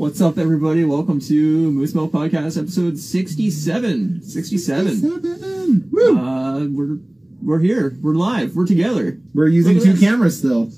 What's up, everybody? Welcome to Moose Milk Podcast, episode 67. 67. Woo! Uh, we're we're here. We're live. We're together. we're using look at two this. cameras still.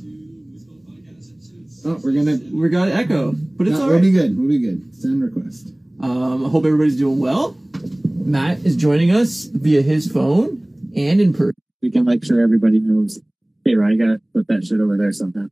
Oh, we're gonna. We got echo, but it's no, all we'll be good. We'll be good. Send request. Um, I hope everybody's doing well. Matt is joining us via his phone and in person. we can make sure everybody knows. Hey, Ryan, you gotta put that shit over there somehow.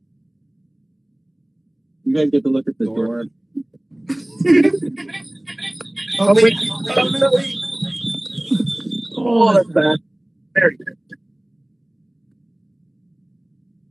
You guys get to look at the door. Oh, wait. Oh, that's bad. There you go.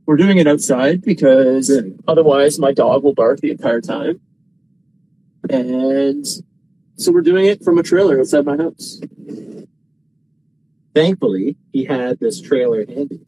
We're doing it outside because otherwise my dog will bark the entire time. And so we're doing it from a trailer outside my house. Thankfully, he had this trailer handy.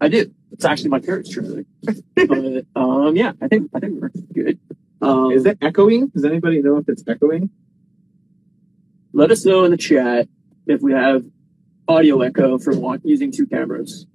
I do. It's actually my parents' trailer. but um, yeah, I think I think we're good. Um, Is it echoing? Does anybody know if it's echoing? let us know in the chat if we have audio echo from using two cameras.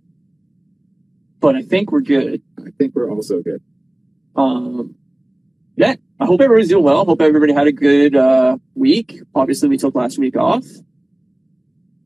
But I think we're good. I think we're also good. Um, yeah, I hope everybody's doing well. Hope everybody had a good uh, week. Obviously, we took last week off.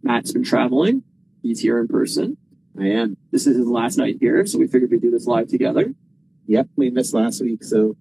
Matt's been traveling. He's here in person. I am. This is his last night here, so we figured we'd do this live together. Yep, we missed last week, so.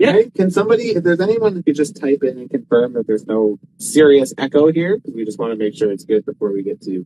Yeah. Hey, can somebody, if there's anyone who could just type in and confirm that there's no serious echo here, because we just want to make sure it's good before we get to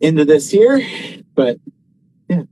into this here. But yeah.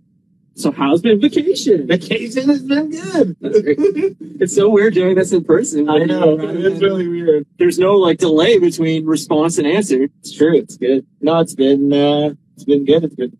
So, how's been vacation? vacation has been good. It's so weird doing this in person. I know. It's really weird. There's no like delay between response and answer. It's true. It's good. No, it's been uh, it's been good. It's been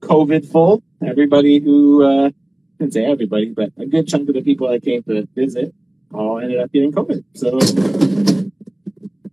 COVID full. Everybody who uh, didn't say everybody, but a good chunk of the people that came to visit all ended up getting COVID. So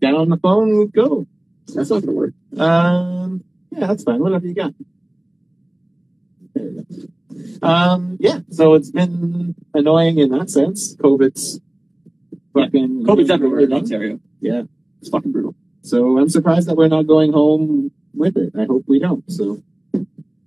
down on the phone go. That's not gonna work. Um, yeah, that's fine. Whatever you got. There we go. Um, yeah. So it's been annoying in that sense. COVID's fucking COVID's everywhere in Ontario. Yeah. It's fucking brutal. So I'm surprised that we're not going home with it. I hope we don't. So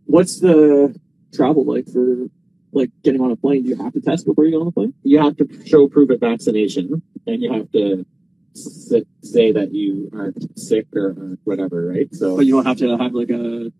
What's the travel like for like getting on a plane? Do you have to test before you get on the plane? you have to show proof of vaccination, and you have to s- say that you aren't sick or, whatever, right? So But you don't have to have like a,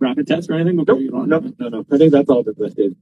rapid test or anything before nope, you get on. no, no, no. I think that's all been lifted.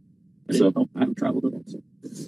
I. I haven't traveled at all. So.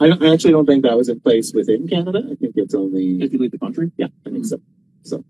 I, I actually don't think that was in place within Canada. I think it's only If you leave the country, yeah, I think mm-hmm. so. So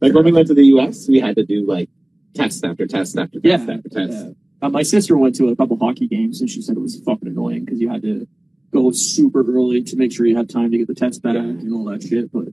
like when we went to the U.S., we had to do like test after test after test Yeah, after test. Yeah. Uh, my sister went to a couple hockey games and she said it was fucking annoying because you had to go super early to make sure you had time to get the test back Yeah. and all that shit. But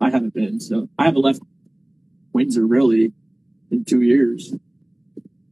I haven't been, so I haven't left Windsor really in two years.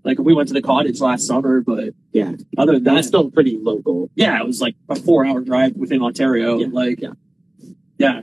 Like we went to the cottage last summer, but Yeah. other than That's that, still pretty local. yeah, it was like a four-hour drive within Ontario. Yeah, Like, yeah. yeah,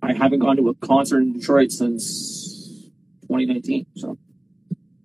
I haven't gone to a concert in Detroit since 2019. So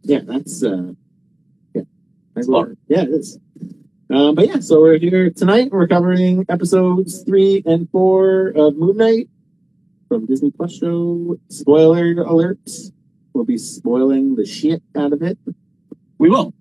Yeah, that's uh. Smart. Yeah, it is. Um, but yeah, so we're here tonight. We're covering episodes three and four of Moon Knight from Disney Plus show. Spoiler alerts. We'll be spoiling the shit out of it. We will.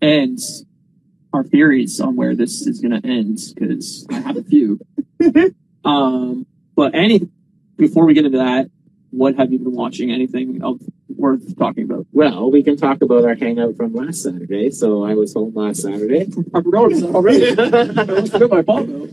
And our theories on where this is going to end, because I have a few. um, but any, before we get into that, what have you been watching? Anything of worth talking about? Well, we can talk about our hangout from last Saturday. So I was home last Saturday. I forgot it already. I my fault though.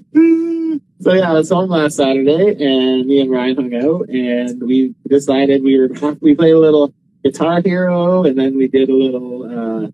So yeah, I was home last Saturday, and me and Ryan hung out, and we decided we were we played a little Guitar Hero, and then we did a little uh,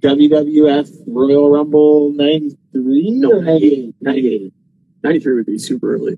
WWF Royal Rumble '93 No, or '98. '98. 93 would be super early.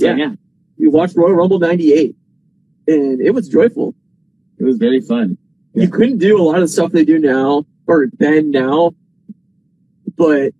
So, Yeah. yeah, We watched Royal Rumble 98 and it was joyful. it was very fun. Yeah. You couldn't do a lot of the stuff they do now or then now, but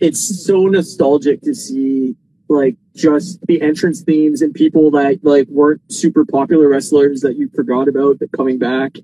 it's so nostalgic to see like just the entrance themes and people that like weren't super popular wrestlers that you forgot about that coming back.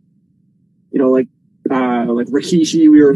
You know, like uh like Rikishi, we were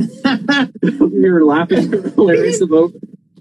we were laughing hilarious about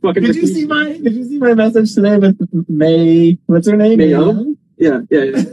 fucking Did you see my Did you see my message today with Mae? What's her name? Young? Yeah, yeah. yeah.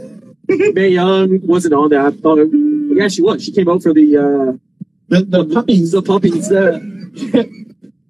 Mae Young wasn't on that. Oh, yeah, she was. She came out for the uh The the puppies. the puppies. Uh,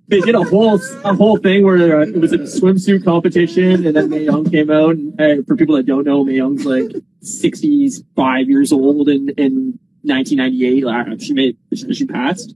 they did a whole a whole thing where uh, it was a swimsuit competition, and then Mae Young came out. And uh, for people that don't know, Mae Young's like 65 years old, and in 1998, uh, she made she passed.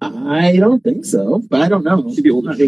I don't think so, but I don't know. She'd be older but-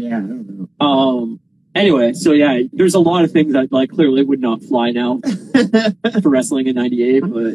yeah, I don't know. Um. Anyway, so yeah, there's a lot of things that like clearly would not fly now for wrestling in '98, but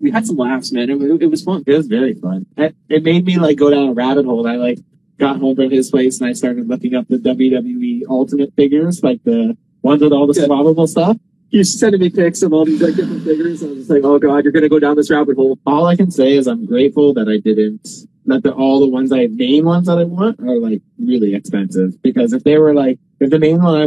we had some laughs, man. It, it, it was fun. It was very fun. It, it made me like go down a rabbit hole. I like got home from his place and I started looking up the WWE Ultimate figures, like the ones with all the Yeah. swappable stuff. He sending me pics of all these like different figures. I was just like, oh god, you're gonna go down this rabbit hole. All I can say is I'm grateful that I didn't. That the, all the ones I main ones that I want are like really expensive because if they were like if the main one I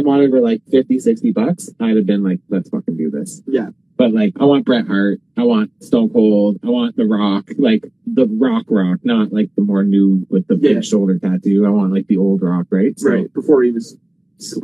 wanted were like 50, 60 bucks, I'd have been like, let's fucking do this. Yeah. But like, I want Bret Hart, I want Stone Cold, I want The Rock, like the Rock Rock, not like the more new with the big Yeah. shoulder tattoo. I want like the old Rock, right? So, Right before he was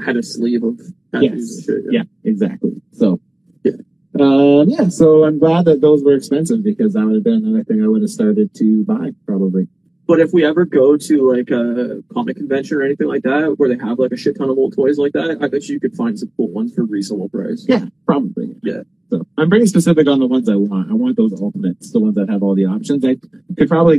had a sleeve of tattoos Yes. shit. Yeah, exactly. So, Yeah. Um, yeah, so I'm glad that those were expensive because that would have been another thing I would have started to buy probably. But if we ever go to like a comic convention or anything like that, where they have like a shit ton of old toys like that, I bet you could find some cool ones for reasonable price. Yeah, probably. Yeah. So I'm pretty specific on the ones I want. I want those ultimates, the ones that have all the options. I could probably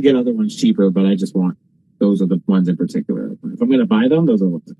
get other ones cheaper, but I just want those are the ones in particular. If I'm going to buy them, those are the ones.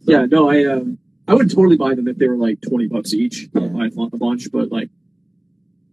Yeah, no, I um, I would totally buy them if they were like twenty bucks each. I'd buy a bunch, but like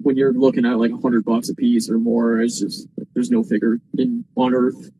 when you're looking at like a hundred bucks a piece or more, it's just there's no figure in on earth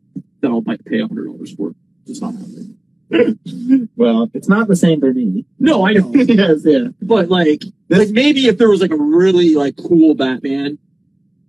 that I'll pay a hundred dollars for. It's just not happening. Well, it's not the same for me. No, I know, yes, yeah. but like, like maybe if there was like a really like cool Batman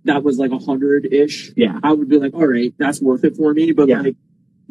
that was like a hundred ish, Yeah. I would be like, all right, that's worth it for me. But Yeah. like,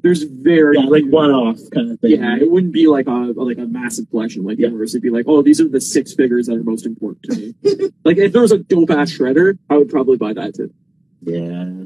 there's very Yeah, like one off kind of thing. Yeah, it wouldn't be like a like a massive collection like Yeah. yours. It'd be like, oh, these are the six figures that are most important to me. like if there was a dope ass shredder, I would probably buy that too. Yeah.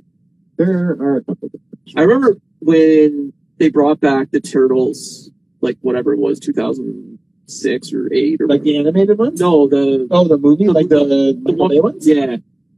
There are a couple. I remember when they brought back the turtles, like whatever it was, two thousand six or eight or Like the animated ones? no, the Oh, the movie? Like the, the Michael one- Bay ones? yeah,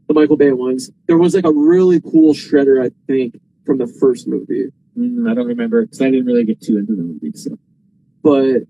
the Michael Bay ones. There was like a really cool shredder, I think, from the first movie. Mm, I don't remember because I didn't really get too into the movie. So. but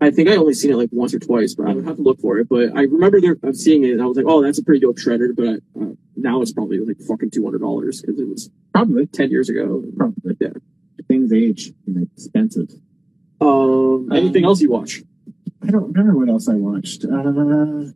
I think I only seen it like once or twice, but I would have to look for it. But I remember there, I'm seeing it, and I was like, "Oh, that's a pretty dope shredder." But uh, now it's probably like fucking two hundred dollars because it was Probably. ten years ago. Probably. Yeah. Things age and expensive. Um, anything Um, else you watch? I don't remember what else I watched. Uh,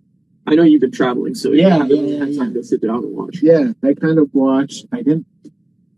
I know you've been traveling, so you Yeah, yeah, had yeah, time to sit down and watch. yeah, I kind of watched. I didn't.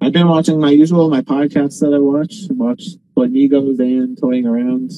I've been watching my usual my podcasts that I watch. I watched Bonigos and Toying Around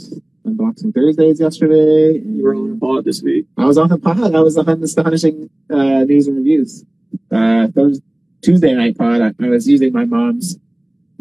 Unboxing Thursdays yesterday. You were on a pod this week. I was on the pod. I was on astonishing uh, news and reviews. Uh, those Tuesday night pod. I, I was using my mom's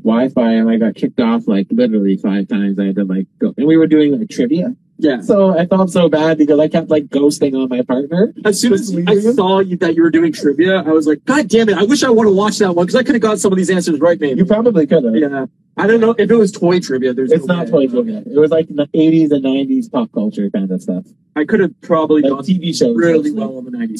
Wi-Fi and I got kicked off like literally five times. I had to like go, and we were doing like trivia. Yeah. So I felt so bad because I kept like ghosting on my partner. As soon as I saw you, that you were doing trivia, I was like, "God damn it! I wish I would have watched that one because I could have got some of these answers right, maybe." You probably could have. Yeah. I don't know if it was toy trivia. There's It's no not way. toy trivia. It was like the 80s and 90s pop culture kind of stuff. I could have probably Like done TV shows. really mostly. well on the 90s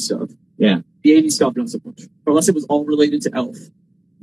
stuff. Yeah. The 80s stuff, not so much. Unless it was all related to Elf.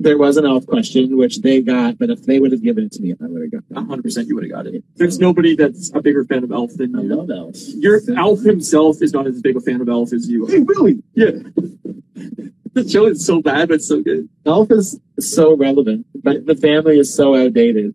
There was an elf question, which they got, but if they would have given it to me, I would have got that. 100% you would have got it. There's nobody that's a bigger fan of Elf than I you. love elf. Your Elf himself is not as big a fan of Elf as you Hey, really? Yeah. the show is so bad, but so good. Elf is so relevant, but the family is so outdated.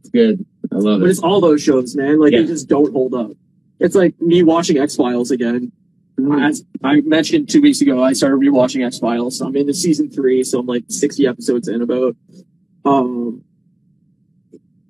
It's good. I love it. But it. it's all those shows, man. Like, Yeah. they just don't hold up. It's like me watching X Files again. As I mentioned two weeks ago, I started rewatching X Files. I'm into season three, so I'm like 60 episodes in about. Um,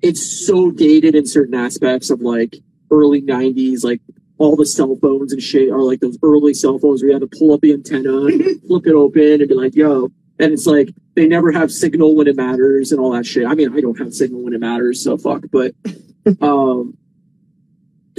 it's so dated in certain aspects of like early 90s, like all the cell phones and shit are like those early cell phones where you had to pull up the antenna, flip it open, and be like, yo. And it's like they never have signal when it matters and all that shit. I mean, I don't have signal when it matters, so fuck. But um,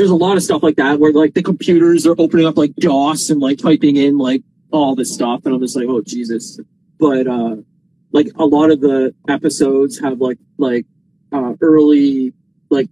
there's a lot of stuff like that where like the computers are opening up like DOS and like typing in like all this stuff, and I'm just like, oh Jesus. But uh, like a lot of the episodes have like like uh, early like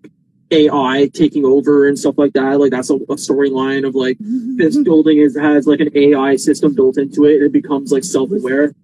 AI taking over and stuff like that. Like that's a, a storyline of like this building is has like an AI system built into it, and it becomes like self aware.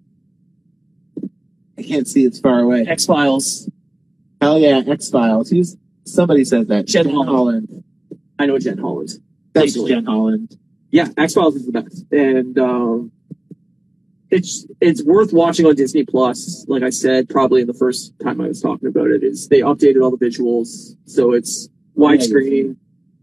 I can't see it's far away. X Files. Hell yeah, X Files. Who's somebody says that? Jen Holland. I know Jen Holland. Thanks, Jen Holland. Yeah, X Files is the best, and um, it's it's worth watching on Disney Plus. Like I said, probably in the first time I was talking about it, is they updated all the visuals, so it's widescreen.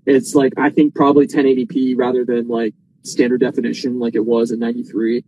It's like I think probably 1080p rather than like standard definition like it was in '93,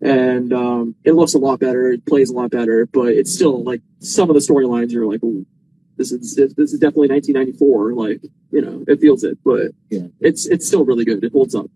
and um, it looks a lot better. It plays a lot better, but it's still like some of the storylines are like, this is this is definitely 1994. Like you know, it feels it, but Yeah. it's it's still really good. It holds up.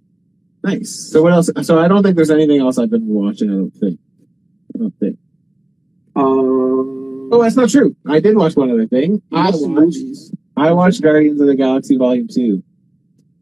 Nice. So what else? So I don't think there's anything else I've been watching. I don't think. I don't think. Um, Oh, that's not true. I did watch one other thing. I watched, movies. I watched Guardians of the Galaxy Volume Two.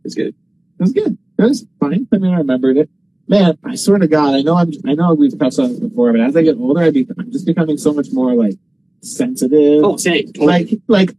It's good. It was good. It was fine. I mean, I remembered it. Man, I swear to God, I know I'm, I know we've touched on this before, but as I get older, I be, I'm just becoming so much more like sensitive. Oh, same. Totally. like, like,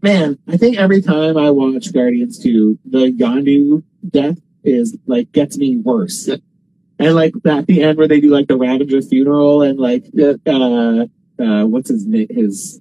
man, I think every time I watch Guardians 2, the Yondu death is like gets me worse. Yeah. And like at the end where they do like the Ravager funeral and like, Yeah. uh, uh, what's his name? His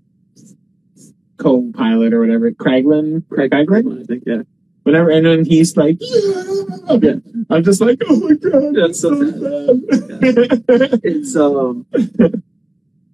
co-pilot or whatever, Kraglin, Craig Kraglin, I think. Yeah. whatever. And then he's like, yeah. I'm just like, oh my god, Yeah, it's so sad. It's um,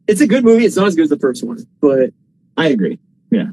it's a good movie. It's not as good as the first one, but I agree. Yeah.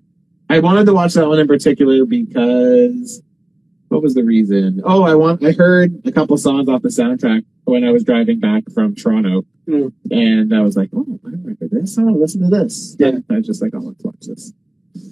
I wanted to watch that one in particular because what was the reason? Oh, I want I heard a couple songs off the soundtrack when I was driving back from Toronto. Hmm. And I was like, oh, I remember this. Oh, listen to this. Yeah. And I was just like, oh, let's watch this.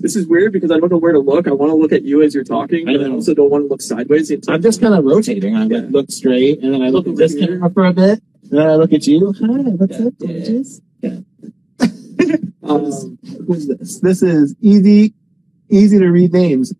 this is weird because I don't know where to look. I want to look at you as you're talking, I but I also don't want to look sideways. entire I'm just kind of rotating. I Yeah. like, look straight and then I look Look at this camera for a bit. And then I look at you. Hi, what's Yeah. up, gorgeous? Um, Who's this? This is easy, easy to read names.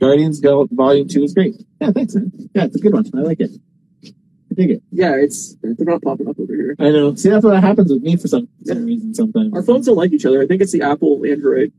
Guardians Go Volume Two is great. Yeah, thanks, man. Yeah, it's a good one. I like it. I dig it. yeah, it's they're not popping up over here. I know. See, that's what happens with me for some, some reason sometimes. Our phones don't like each other. I think it's the Apple Android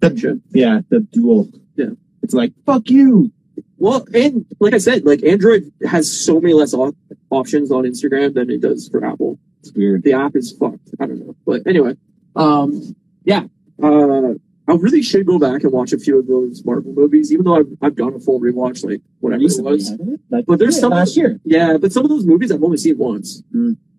tension. Yeah, the dual. Yeah. It's like fuck you. Well, and like I said, like Android has so many less op- options on Instagram than it does for Apple. It's weird. the app is fucked. I don't know. But anyway, um, yeah. Uh, I really should go back and watch a few of those Marvel movies, even though I've, I've done a full rewatch, like whatever it was. Like, But there's yeah, some- last year. Yeah, but some of those movies I've only seen once. Hmm.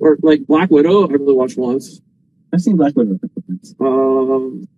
Or like Black Widow, I've only watched once. I've seen Black Widow a couple times. Um,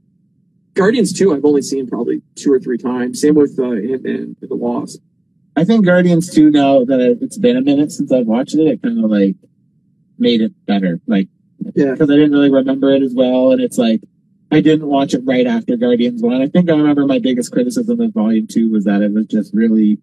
Guardians 2, I've only seen probably two or three times. Same with uh, Ant-Man and the Wasp. I think Guardians 2, now that it's been a minute since I've watched it, it kind of like made it better. Like, Yeah. because I didn't really remember it as well. And it's like, I didn't watch it right after Guardians 1. I think I remember my biggest criticism of Volume 2 was that it was just really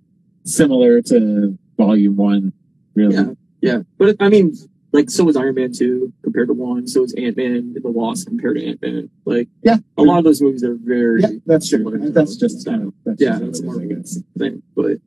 similar to Volume 1. Really. Yeah. Yeah. But I mean, like, so was Iron Man 2 compared to 1. So was Ant-Man and the Wasp compared to Ant-Man. Like, Yeah. a lot of those movies are very Yeah, that's true. That's just kind of, that's Yeah, that's is, I guess. thing. But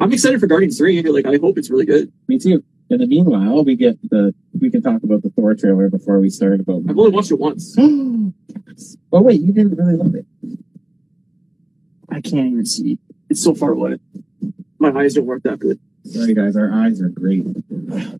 I'm excited for Guardians 3. Like, I hope it's really good. Me too. In the meanwhile, we get the, we can talk about the Thor trailer before we start about. I've only watched it once. oh wait, you didn't really love it. I can't even see. It's so far away. My eyes don't work that good. Sorry guys, our eyes are great. Yeah,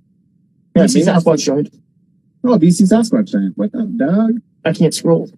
Yeah, see maybe that's Sasquatch giant. Oh, BC Sasquatch giant. What up, dog? I can't scroll.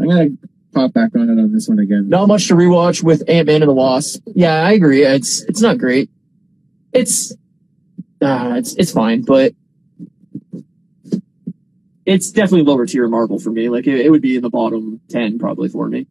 I'm gonna pop back on it on this one again. Not much to rewatch with Ant Man and the Wasp. Yeah, I agree. It's it's not great. It's uh, it's it's fine, but it's definitely lower tier Marvel for me. Like it, it would be in the bottom ten probably for me.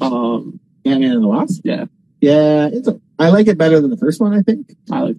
Um, and the Wasp? Yeah. Yeah, it's a, I like it better than the first one, I think. I like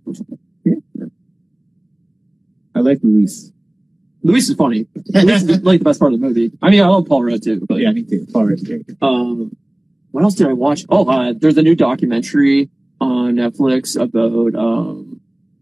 I like Luis. Luis is funny. Luis is like the best part of the movie. I mean, I love Paul Rudd too, but yeah, me too. Paul Rudd's great. Um, what else did I watch? Oh, uh, there's a new documentary on Netflix about um,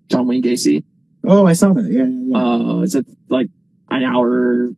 John Wayne Gacy. Oh, I saw that. Yeah, yeah, yeah. Uh, it's a, like an hour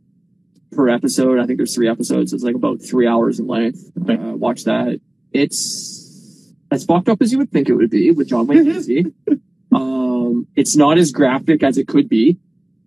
per episode. I think there's three episodes. It's like about three hours in length. Okay. Uh, watch that. It's as fucked up as you would think it would be with John Wayne Gacy. um, it's not as graphic as it could be.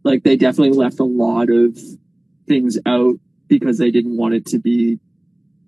Like they definitely left a lot of things out because they didn't want it to be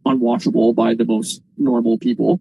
unwatchable by the most normal people.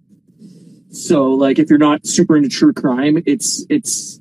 So like if you're not super into true crime, it's it's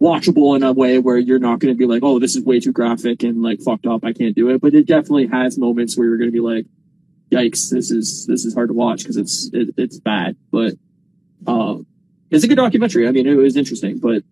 watchable in a way where you're not going to be like, oh, this is way too graphic and like fucked up. I can't do it. But it definitely has moments where you're going to be like, yikes, this is this is hard to watch because it's it, it's bad. But um, it's a good documentary. I mean, it was interesting, but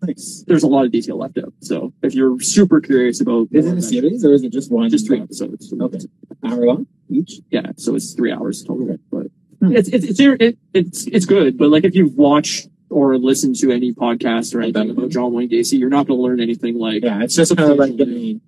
there's a lot of detail left out. So if you're super curious about, Is it a series or is it just one? just three episodes. Okay. Hour long each? Yeah, so it's three hours total. But Hmm. It's it's it's it, it's it's good. But like if you've watched or listened to any podcast or anything about John Wayne Gacy, you're not going to learn anything like Yeah, it's just kind of like the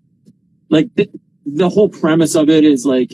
like the, the whole premise of it is like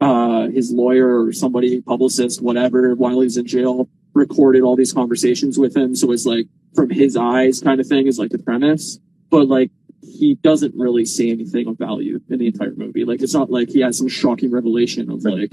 uh his lawyer or somebody publicist whatever while he's in jail recorded all these conversations with him so it's like from his eyes kind of thing is like the premise but like he doesn't really say anything of value in the entire movie like it's not like he has some shocking revelation of Right. like.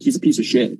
He's a piece of shit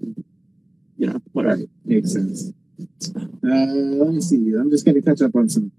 you know whatever Makes sense. Uh, let me see. I'm just going to catch up on some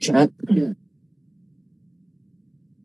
chat. Yeah.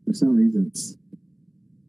For some reason, it's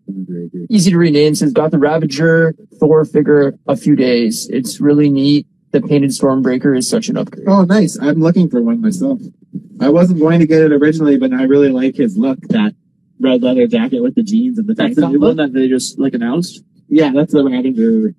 not very good. easy to rename. Since got the Ravager Thor figure a few days. It's really neat. The painted Stormbreaker is such an upgrade. Oh, nice. I'm looking for one myself. I wasn't going to get it originally, but I really like his look. That red leather jacket with the jeans and the that's the new one that they just like announced Yeah, that's the Ravager.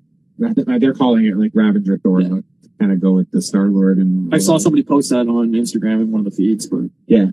They're calling it like Ravager Thor Yeah. look. Kind of go with the Star Lord and. i saw somebody post that on instagram in one of the feeds but Yeah,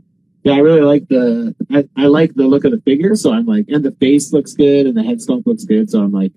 I really like the. I, I like the look of the figure, so I'm like, and the face looks good, and the head sculpt looks good, so I'm like,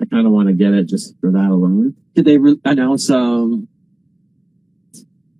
I kind of want to get it just for that alone. did they re- announce um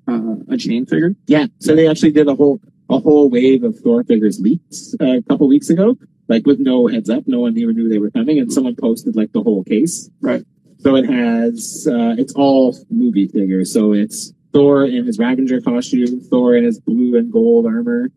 uh, a Jane figure? Yeah, so they actually did a whole a whole wave of Thor figures leaks uh, a couple weeks ago, like with no heads up, no one even knew they were coming, and someone posted like the whole case. Right. So it has uh, it's all movie figures. So it's Thor in his Ravager costume, Thor in his blue and gold armor,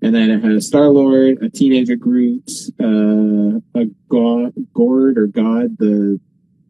and then it has Star Lord, a teenager Groot, uh, a god, Gord or God, the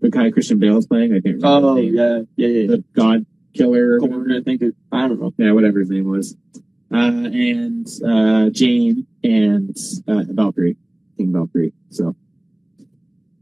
the guy Christian Bale's playing. I can't remember. Oh yeah, yeah, yeah. the God Killer. or whatever I think it, I don't know. yeah, whatever his name was, uh, and uh, Jane and uh, Valkyrie, King Valkyrie. So,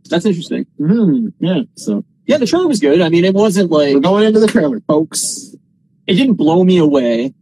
That's interesting. mhm, yeah. So Yeah, the trailer was good. I mean, it wasn't like we're going into the trailer, folks. it didn't blow me away.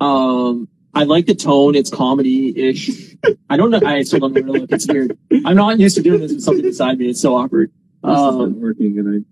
Um, I like the tone. It's comedy-ish. I don't know. I still don't know. Look, it's weird. I'm not used to doing this with something beside me. It's so awkward. This is not Um, working, and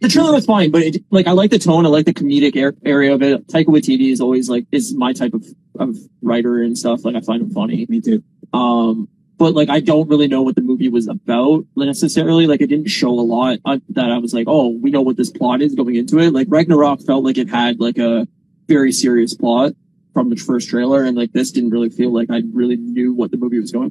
the trailer was fine, but it, like I like the tone. I like the comedic air, area of it. Taika Waititi is always like is my type of of writer and stuff. Like I find him funny. Me too. Um, but like I don't really know what the movie was about necessarily. Like it didn't show a lot uh, that I was like, oh, we know what this plot is going into it. Like Ragnarok felt like it had like a very serious plot from the first trailer, and like this didn't really feel like I really knew what the movie was going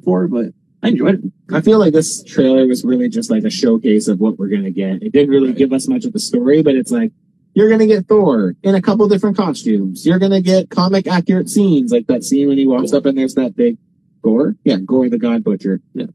for. But I enjoyed it. I feel like this trailer was really just like a showcase of what we're gonna get. It didn't really Right. give us much of the story, but it's like you're gonna get Thor in a couple different costumes. You're gonna get comic accurate scenes, like that scene when he walks up and there's that big Gorr. Yeah, Gorr the God Butcher. Yeah.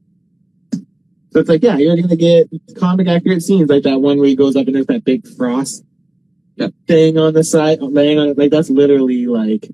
So it's like, yeah, you're gonna get comic accurate scenes like that one where he goes up and there's that big frost Yeah. thing on the side, laying on it. Like that's literally like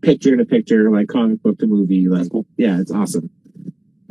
picture to picture, like comic book to movie. Like, yeah, it's awesome.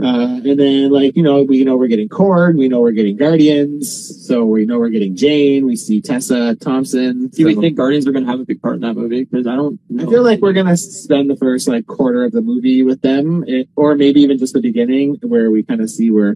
Uh, and then like, you know, we know we're getting Cord, we know we're getting Guardians, so we know we're getting Jane, we see Tessa Thompson. Do we think Guardians are going to have a big part in that movie? Because I don't. I feel like we're gonna spend the first like quarter of the movie with them, it, or maybe even just the beginning, where we kind of see where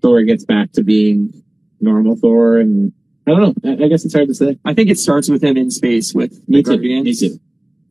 Thor gets back to being normal Thor, and I don't know. I, I guess it's hard to say. I think it starts with him in space with Me the too. Guardians. Me too.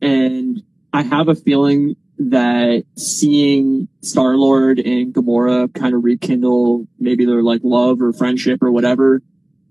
And I have a feeling that seeing Star Lord and Gamora kind of rekindle maybe their like love or friendship or whatever,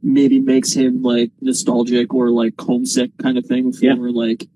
maybe makes him like nostalgic or like homesick kind of thing for Yeah. like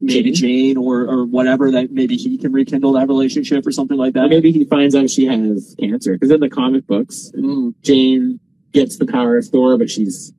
maybe Jane. Jane or or whatever that maybe he can rekindle that relationship or something like Or that. maybe he finds out she has cancer because in the comic books, Mm, Jane gets the power of Thor, but she's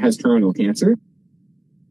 has terminal cancer.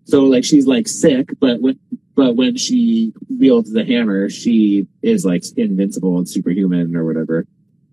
So like she's like sick, but when but when she wields the hammer, she is like invincible and superhuman or whatever.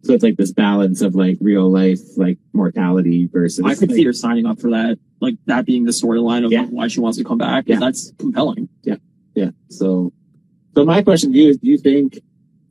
So it's like this balance of like real life like mortality versus. I could like, see her signing up for that, like that being the storyline of Yeah. like, why she wants to come back. Yeah. That's compelling. Yeah. Yeah. So, so my question to you is: Do you think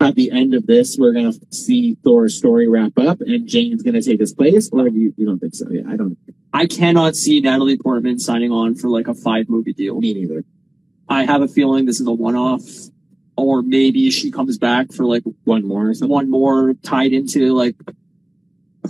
at the end of this we're gonna see Thor's story wrap up and Jane's gonna take his place, or do you, you don't think so? Yeah, I don't. I cannot see Natalie Portman signing on for like a five movie deal. Me neither. I have a feeling this is a one off, or maybe she comes back for like One more one more tied into like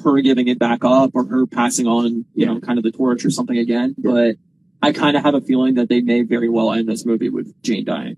her giving it back up or her passing on, you know, kind of the torch or something again. But I kind of have a feeling that they may very well end this movie with Jane dying.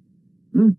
Hmm.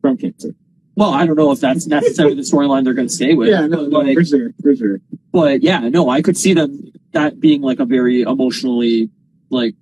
from cancer. Well, I don't know if that's necessarily the storyline they're going to stay with. Yeah, no, no, Like- for sure, for sure. but yeah, no, I could see them that being like a very emotionally like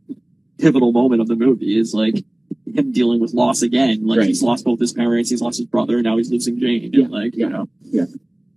pivotal moment of the movie is like him dealing with loss again. Like Right. he's lost both his parents, he's lost his brother, and now he's losing Jane. Yeah, And like, yeah. you know,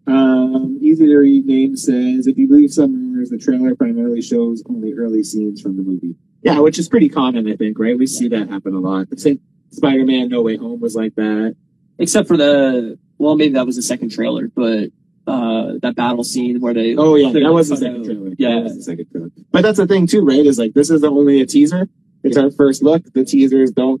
Um, easy to read name says, if you believe some rumors, the trailer primarily shows only early scenes from the movie. Yeah, which is pretty common, I think, right? We see that happen a lot. I think Spider-Man No Way Home was like that. except for the well, maybe that was the second trailer, but uh that battle scene where they Oh yeah, that was the second trailer. yeah. that was the second trailer. But that's the thing too, right? Is like this is only a teaser. It's our first look. The teasers don't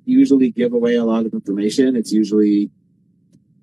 usually give away a lot of information. It's usually,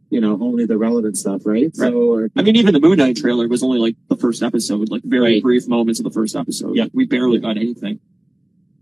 you know, only the relevant stuff, right? So, I mean, even the Moon Knight trailer was only like the first episode, like very Right. brief moments of the first episode. Yeah. we barely got anything.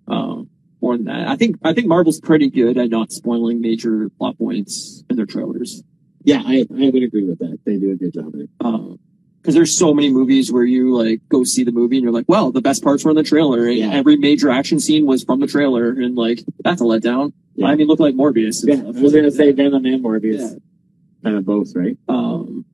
Um, more than that, I think I think Marvel's pretty good at not spoiling major plot points in their trailers. Yeah, I, I would agree with that. They do a good job of it. Um, because there's so many movies where you like go see the movie and you're like, well, the best parts were in the trailer. and Yeah. Every major action scene was from the trailer, and like that's a letdown. Yeah. I mean, look like Morbius. Yeah, stuff. I was gonna say Venom and Morbius, Yeah. kind of both, right? um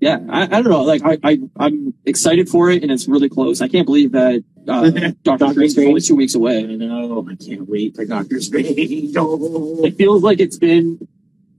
yeah I, I don't know like I, I i'm excited for it and it's really close i can't believe that uh dr Doctor strange is only two weeks away. I know. I can't wait for Doctor Strange. Oh. it feels like it's been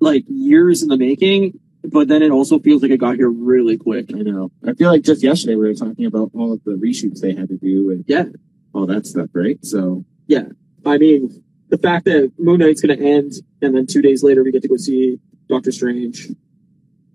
like years in the making but then it also feels like it got here really quick I know. I feel like just yesterday we were talking about all of the reshoots they had to do and Yeah. all that stuff, right? So yeah, I mean, the fact that Moon Knight's going to end, and then two days later we get to go see Doctor Strange.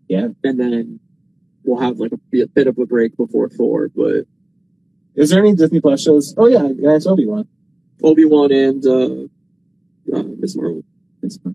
Yeah. And then we'll have like a, a bit of a break before Thor, but is there any Disney Plus shows? Oh yeah, yeah, it's Obi Wan. Obi Wan and uh, uh, Miss Marvel. It's fun.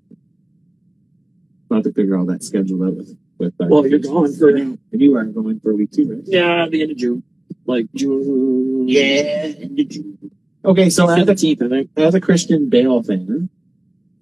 I'll have to figure all that schedule out with with. uh, Well, you're gone for and you are going for a week two, right? yeah the end of june like june Yeah, end of June. Okay, so as a, 17th i think as a Christian Bale fan,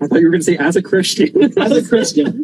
I thought you were going to say as a Christian. as a Christian,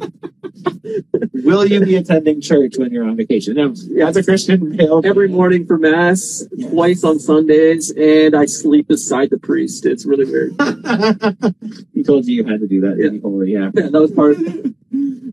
will you be attending church when you're on vacation? No, as a Christian Bale, Every morning for mass, twice on Sundays, and I sleep beside the priest. It's really weird. he told you you had to do that. Yeah. Holy, yeah. Yeah, that was part of it.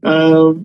Um,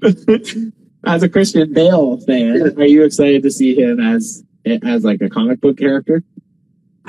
as a Christian Bale fan, are you excited to see him as as like a comic book character?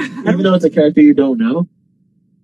Even though it's a character you don't know.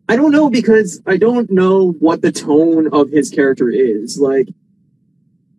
I don't know because I don't know what the tone of his character is. Like,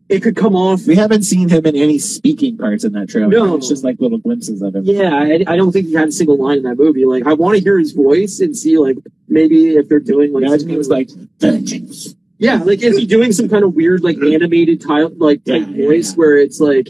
it could come off. We haven't seen him in any speaking parts in that trailer. No. It's just like little glimpses of him. Yeah, I, I don't think he had a single line in that movie. Like, I want to hear his voice and see, like, maybe if they're doing like, Imagine he was like, vengeance. yeah, like, is he doing some kind of weird, like, animated type, like, type Yeah, voice yeah. where it's like,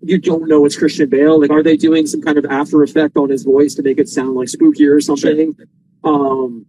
you don't know it's Christian Bale? Like, are they doing some kind of after effect on his voice to make it sound like spooky or something? Um,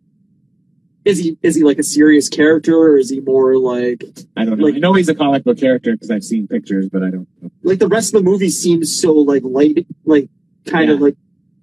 is he is he like a serious character or is he more like I don't know. Like- I know he's a comic book character because I've seen pictures, but I don't know. like the rest of the movie seems so like light, like kind of like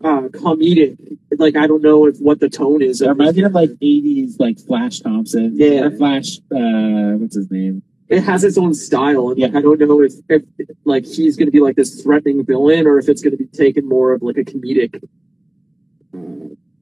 uh comedic. Like I don't know if what the tone is. It reminds me of like 80s, like Flash Thompson. Yeah. Flash, uh, what's his name? it has its own style, and like, Yeah. I don't know if, if like he's going to be like this threatening villain or if it's going to be taken more of like a comedic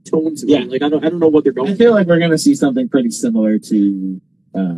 uh, tone Yeah. it. Like I don't I don't know what they're going. I feel like we're going to see something pretty similar to uh,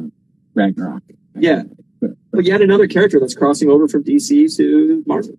Ragnarok. Yeah. But, But yet another character that's crossing over from DC to Marvel.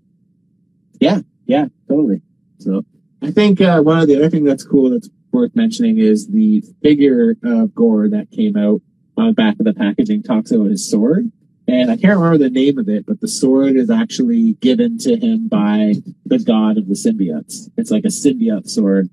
Yeah, yeah, totally. So I think uh, one of the other thing that's cool that's worth mentioning is the figure of Gorr that came out on the back of the packaging talks about his sword. And I can't remember the name of it, but the sword is actually given to him by the god of the symbiotes. It's like a symbiote sword.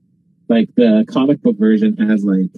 Like the comic book version has like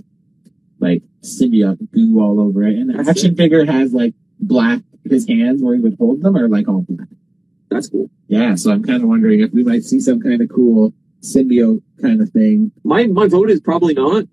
like symbiote goo all over it. And the That's action figure has like black his hands where he would hold them are like all black. That's cool. Yeah, so I'm kind of wondering if we might see some kind of cool symbiote kind of thing. My my vote is probably not.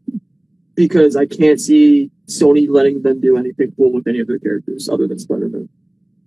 because I can't see Sony letting them do anything cool with any of their characters other than Spider-Man.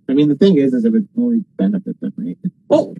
I mean, the thing is, is it would only benefit them, right? Oh,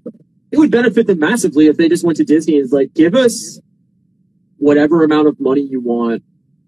it would benefit them massively if they just went to Disney and was like, give us whatever amount of money you want,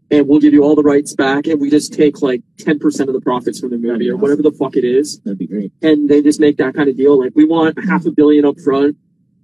and we'll give you all the rights back, and we just take like 10% of the profits from the movie or whatever the fuck it is. That'd be great. And they just make that kind of deal. Like, we want half a billion up front,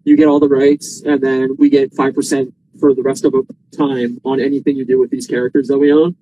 you get all the rights, and then we get 5% for the rest of the time on anything you do with these characters that we own.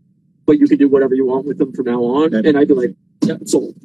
But you can do whatever you want with them from now on. That'd And I'd be like, yeah, sold.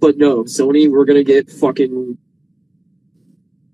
But no, Sony, we're gonna get fucking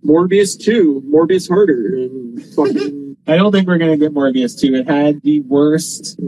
Morbius 2, Morbius Harder, and fucking. I don't think we're gonna get Morbius two. It had the worst.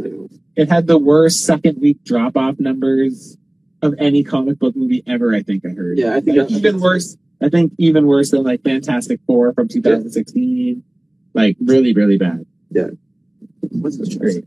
It had the worst second week drop off numbers of any comic book movie ever. I think I heard. Yeah, I think Like, even worse. I think even worse than like Fantastic Four from 2016. Like really, really bad. Yeah. What's this Great.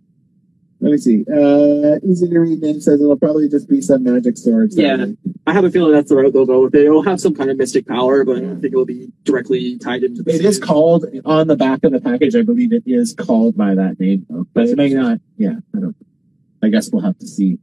Let me see. Uh, easy to read name says it'll probably just be some magic sword. Yeah. I have a feeling that's the route they'll go with it. It'll have some kind of mystic power, but I don't think it'll be directly tied into the It is called on the back of the package. I believe it is called by that name, though. but it may not. Yeah, I don't. I guess we'll have to see.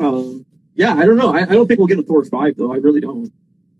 Um, yeah, I don't know. I, I don't think we'll get a Thor 5, though. I really don't.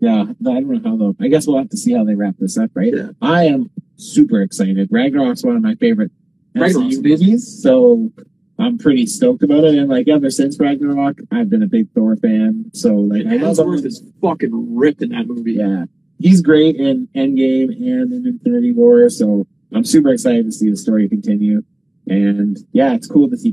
Yeah, I don't know how though. I guess we'll have to see how they wrap this up, right? Yeah. I am super excited. Ragnarok's one of my favorite MCU movies, so I'm pretty stoked about it. And like ever since Ragnarok, I've been a big Thor fan. So like I love Hemsworth is fucking ripped in that movie. Yeah, he's great in Endgame and in Infinity War. So I'm super excited to see the story continue. And yeah, it's cool to see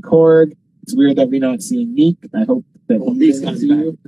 Korg. It's weird that we're not seeing Miek. I hope that Well, in coming MCU.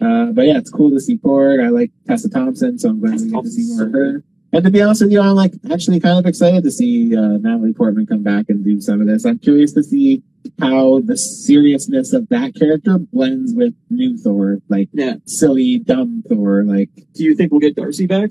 Uh, but yeah, it's cool to see Korg. I like Tessa Thompson, so I'm glad we get to see more of her. And to be honest with you, I'm like actually kind of excited to see uh, Natalie Portman come back and do some of this. I'm curious to see how the seriousness of that character blends with new Thor, like Yeah. silly, dumb Thor. Like, Do you think we'll get Darcy back?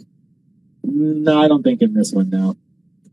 no, I don't think in this one now.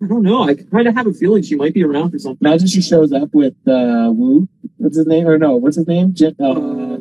I don't know. I kind of have a feeling she might be around for something. Imagine she shows up with uh, Wu. What's his name? Or no, what's his name? Jim, uh, Uh,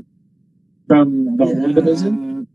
from the WandaVision.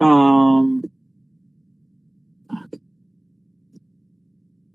Um,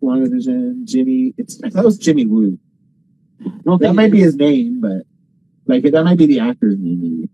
WandaVision. Jimmy. It's I thought it was Jimmy Woo. Don't That might be his name, but like that might be the actor's name. Maybe.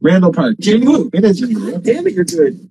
Randall Park. Jimmy Woo. It is Jimmy Woo. Damn it, you're good.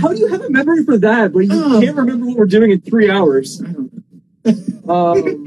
How do you have a memory for that, but you Oh. can't remember what we're doing in three hours? Um,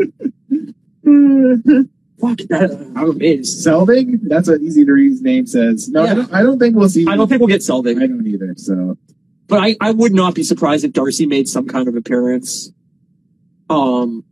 fuck that. I'm amazed. Selvig. That's what Easy to Read's name says. No, Yeah. I, don't, I don't think we'll see. I don't think we'll get Selvig. I don't either. So but I, I would not be surprised if Darcy made some kind of appearance. Um,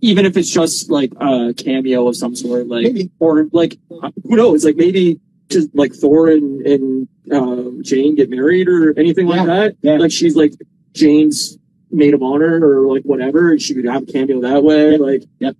even if it's just like a cameo of some sort, like maybe. or like uh, who knows, like maybe just like Thor and and um, Jane get married or anything like that. yeah. Like she's like Jane's maid of honor or like whatever, and she could have a cameo that way. Yep, Like, yep.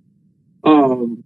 Um,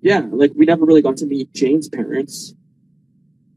yeah, like we never really got to meet Jane's parents,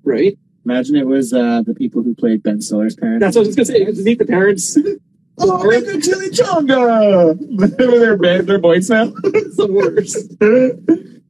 right? Imagine it was uh, the people who played Ben Stiller's parents. That's what I was gonna say. Meet the parents. Oh, make a chili chonga! their band, their voice now. it's the worst.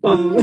Uh,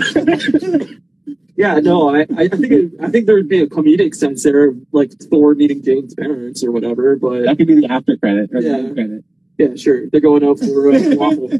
yeah, no, I, I think it, I think there would be a comedic sense there, like Thor meeting Jane's parents or whatever. But That could be the after credit or Yeah. the credit. yeah, sure, they're going out for uh, waffle.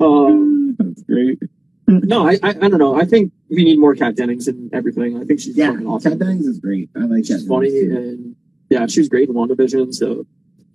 Um, That's great. no, I, I I don't know. I think we need more Kat Dennings and everything. I think she's Yeah, fucking awesome. Kat Dennings is great. I like she's Kat funny and yeah, she was great in WandaVision. So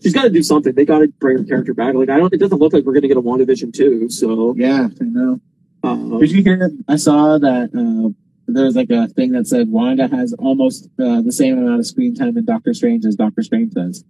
she's got to do something. They got to bring her character back. Like I don't. It doesn't look like we're gonna get a WandaVision two. So Yeah, I know. um, Did you hear? I saw that uh, there was like a thing that said Wanda has almost uh, the same amount of screen time in Doctor Strange as Doctor Strange does.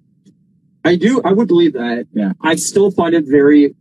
I do. I would believe that. Yeah. I still find it very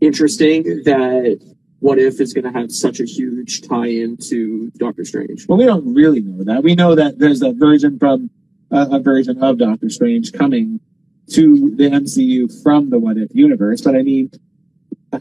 interesting that What If is going to have such a huge tie-in to Doctor Strange. Well, we don't really know that. We know that there's a version from uh, a version of Doctor Strange coming to the MCU from the What If universe. But I mean,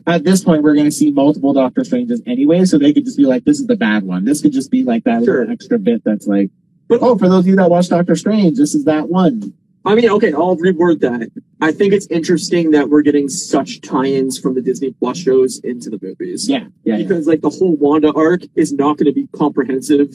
at this point, we're going to see multiple Doctor Stranges anyway, so they could just be like, "This is the bad one." This could just be like that Sure. extra bit that's like, But- "Oh, for those of you that watch Doctor Strange, this is that one." I mean, okay, I'll reword that. I think it's interesting that we're getting such tie-ins from the Disney Plus shows into the movies. Yeah, yeah. yeah. Because like the whole Wanda arc is not going to be comprehensive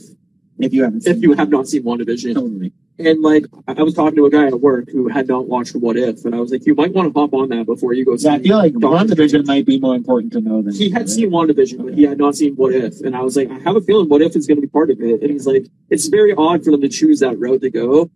If you haven't, if you have not seen WandaVision. totally. And like, I was talking to a guy at work who had not watched What If, and I was like, you might want to hop on that before you go. So I feel like Doctor WandaVision might be more important to know than he had seen WandaVision, but he had not seen What If. And I was like, I have a feeling What If is going to be part of it. And he's like, it's very odd for them to choose that route to go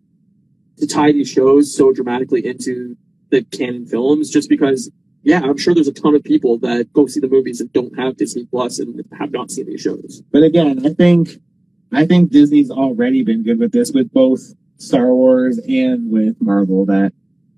to tie these shows so dramatically into the canon films, just because, yeah, I'm sure there's a ton of people that go see the movies and don't have Disney Plus and have not seen these shows. But again, I think I think Disney's already been good with this with both Star Wars and with Marvel that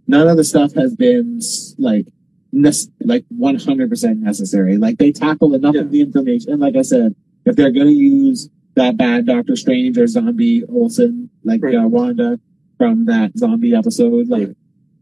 none of the stuff has been like nes- like 100% necessary. Like they tackle enough Yeah. of the information. And like I said, if they're going to use that bad Doctor Strange or zombie Olsen, like Right. uh, Wanda from that zombie episode, like Yeah.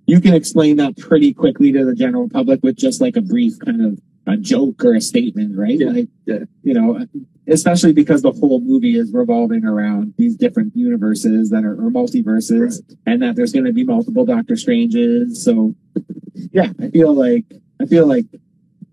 you can explain that pretty quickly to the general public with just like a brief kind of a joke or a statement, right? Yeah. Like, Yeah. you know, especially because the whole movie is revolving around these different universes that are or multiverses and that there's going to be multiple Doctor Stranges. So yeah, I feel like, I feel like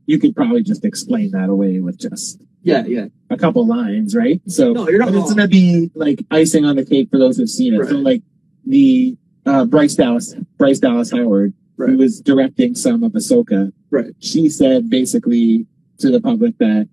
you could probably just explain that away with just Yeah, yeah. a couple lines, right? So No, you're not but it's going to be like icing on the cake for those who've seen it. So like the, uh, Bryce Dallas, Bryce Dallas Howard, who was directing some of Ahsoka. Right. She said basically to the public that,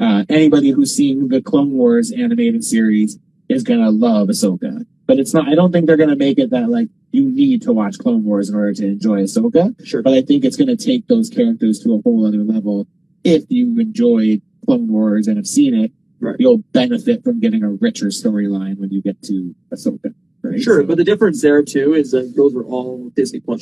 uh, anybody who's seen the Clone Wars animated series is gonna love Ahsoka. But it's not, I don't think they're gonna make it that like, you need to watch Clone Wars in order to enjoy Ahsoka. Sure. But I think it's gonna take those characters to a whole other level. If you enjoyed Clone Wars and have seen it, Right. you'll benefit from getting a richer storyline when you get to Ahsoka. Right? Sure, So- but the difference there too is that those were all Disney Plus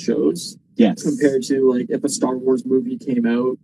shows yes. compared to like if a Star Wars movie came out,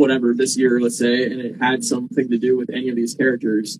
whatever this year, let's say, and it had something to do with any of these characters.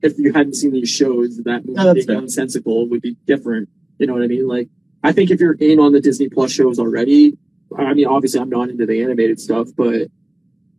If you hadn't seen these shows, that movie No, being fair. nonsensical would be different. You know what I mean? Like, I think if you're in on the Disney Plus shows already, I mean, obviously I'm not into the animated stuff, but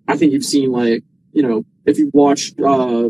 I think you've seen like, you know, if you've watched uh,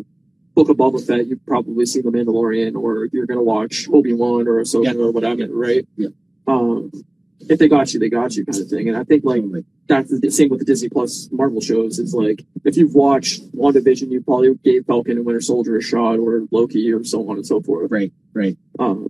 Book of Boba Fett, you've probably seen The Mandalorian, or you're gonna watch Obi Wan or Ahsoka Yeah. or whatever, right? Yeah. Um, if they got you, they got you, kind of thing. And I think like that's the same with the Disney Plus Marvel shows. Is like if you've watched WandaVision, you probably gave Falcon and Winter Soldier a shot, or Loki, or so on and so forth. Right, right. Um,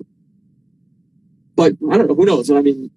but I don't know. Who knows? I mean,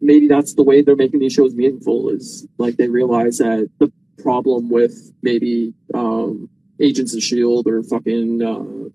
maybe that's the way they're making these shows meaningful. Is like they realize that the problem with maybe um, Agents of Shield or fucking uh,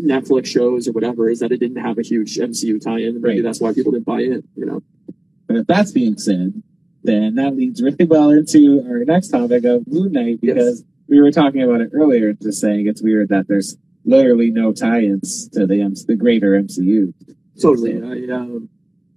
Netflix shows or whatever is that it didn't have a huge MCU tie-in. Maybe Right. that's why people didn't buy in. You know. But if that's being said, then that leads really well into our next topic of Moon Knight because we were talking about it earlier, just saying it's weird that there's literally no tie-ins to the M- the greater MCU. Totally. I, um,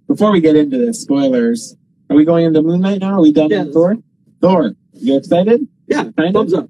Before we get into the spoilers. Are we going into Moon Knight now? Are we done Yeah. with Thor? Thor, you excited? yeah, Kind thumbs up.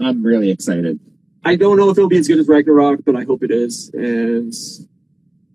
I'm really excited. I don't know if it'll be as good as Ragnarok, but I hope it is. And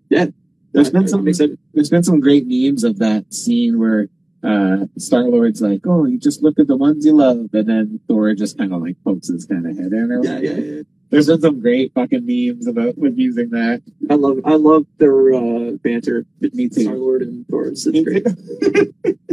yeah, There's been some there's been some great memes of that scene where uh Star Lord's like, "Oh, you just look at the ones you love," and then Thor just kind of like pokes his kind of head in. Or Yeah, yeah, yeah. There's been some great fucking memes about with using that. I love I love their uh, banter. between. Star Lord and Thor. It's, it's great.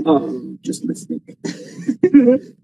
Um, just listening.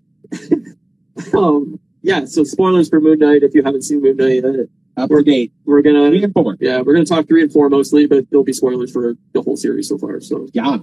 um, yeah. So spoilers for Moon Knight. If you haven't seen Moon Knight, yet, Up to date. we're gonna three and four. yeah we're gonna talk three and four mostly, but there'll be spoilers for the whole series so far. So Yeah.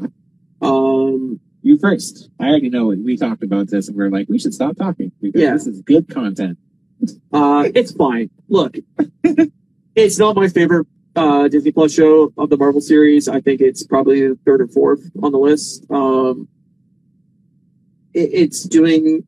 um, You first. I already know it. We talked about this and we're like, we should stop talking because Yeah. this is good content. Uh, it's fine. Look, it's not my favorite uh, Disney Plus show of the Marvel series. I think it's probably the third or fourth on the list. Um, it, it's doing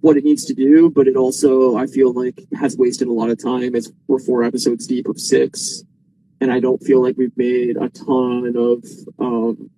what it needs to do, but it also, I feel like, has wasted a lot of time. It's we're four episodes deep of six, and I don't feel like we've made a ton of um,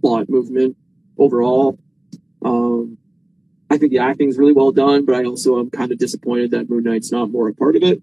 plot movement overall. Um, I think the acting is really well done, but I also am kind of disappointed that Moon Knight's not more a part of it.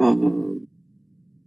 Um,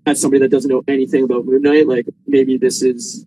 as somebody that doesn't know anything about Moon Knight, like maybe this is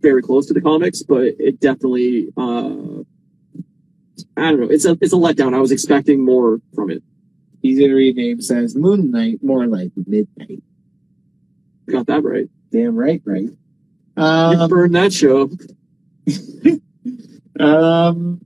very close to the comics, but it definitely, uh, I don't know, it's a it's a letdown. I was expecting more from it. Easy to read name says Moon Knight, more like midnight. Got that right. Damn right, right. You Um, burned that show. Um,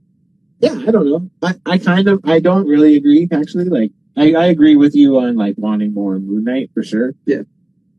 yeah, I don't know. I, I kind of, I don't really agree, actually. Like, I, I agree with you on, like, wanting more Moon Knight, for sure. Yeah.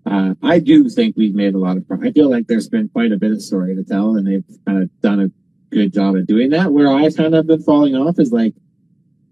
uh, I do think we've made a lot of progress. I feel like there's been quite a bit of story to tell, and they've kind of done a good job at doing that. Where I've kind of been falling off is like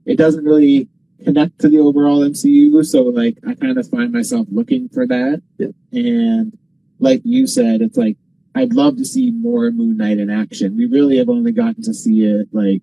it doesn't really connect to the overall MCU, so like I kind of find myself looking for that. Yeah. And like you said, it's like I'd love to see more Moon Knight in action. We really have only gotten to see it like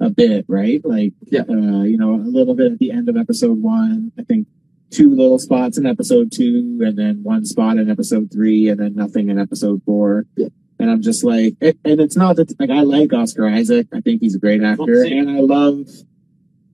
a bit, right? Like, Yeah. uh, you know, a little bit at the end of episode one. I think two little spots in episode two, and then one spot in episode three, and then nothing in episode four. Yeah. And I'm just like, it, and it's not that like I like Oscar Isaac. I think he's a great actor, and I love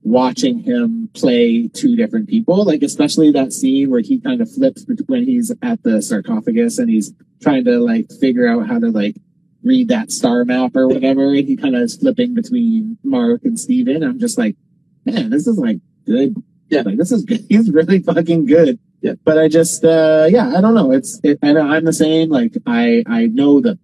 watching him play two different people. Like especially that scene where he kind of flips when he's at the sarcophagus and he's trying to like figure out how to like read that star map or whatever, and he kind of is flipping between Mark and Steven. I'm just like, man, this is like good. Yeah. like this is good. He's really fucking good. Yeah. But I just, uh, yeah, I don't know. It's, it, I know I'm the same. Like, I, I know the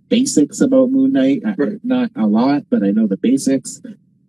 basics about Moon Knight. I- Right. Not a lot, but I know the basics.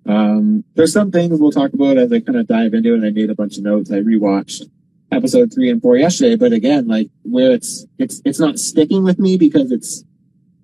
Um, there's some things we'll talk about as I kind of dive into it. I made a bunch of notes. I rewatched episode three and four yesterday, but again, like where it's, it's, it's not sticking with me because it's,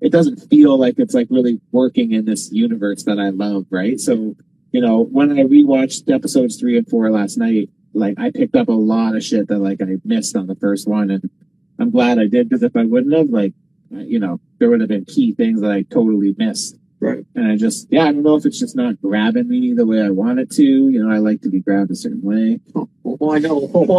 it doesn't feel like it's like really working in this universe that I love, right? So, you know, when I rewatched episodes three and four last night, like I picked up a lot of shit that like I missed on the first one, and I'm glad I did because if I wouldn't have, like, uh, you know, there would have been key things that I totally missed. Right. And I just, yeah, I don't know if it's just not grabbing me the way I want it to. You know, I like to be grabbed a certain way. Oh, I know. Oh,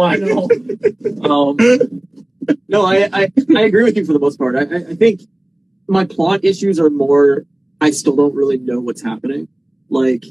I know. um, no, I, I, I agree with you for the most part. I, I I think my plot issues are more, I still don't really know what's happening. Like,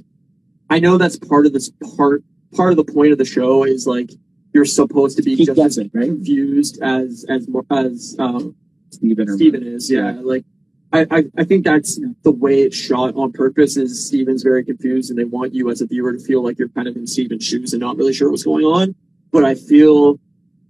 I know that's part of this part, part of the point of the show is like, you're supposed to be Keep just as guessing, right? confused as, as, more as, um, Steven Steven is, yeah. Like, I, I, I think that's the way it's shot on purpose is Steven's very confused and they want you as a viewer to feel like you're kind of in Steven's shoes and not really sure what's going on. But I feel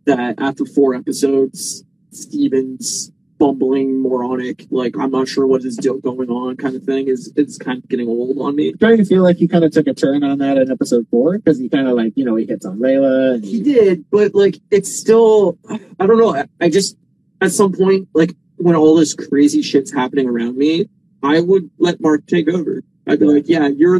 that after four episodes, Steven's bumbling, moronic, like I'm not sure what is deal going on kind of thing is, is kind of getting old on me. Trying to feel like he kind of took a turn on that in episode four because he kind of like, you know, he hits on Layla. And He did, but like it's still I don't know. I, I just at some point, like when all this crazy shit's happening around me, I would let Mark take over. I'd be like, yeah, you're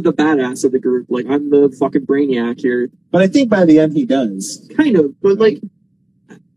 the badass of the group. Like I'm the fucking brainiac here. But I think by the end he does. Kind of, but like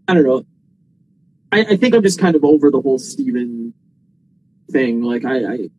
I don't know. I, I think I'm just kind of over the whole Steven thing. Like I, I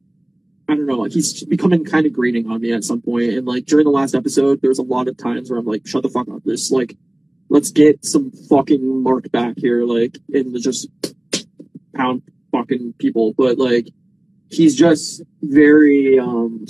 I don't know. He's becoming kind of grating on me at some point. And like during the last episode, there's a lot of times where I'm like, shut the fuck up. This like, let's get some fucking Mark back here, like, and just pound fucking people. But like, he's just very, um,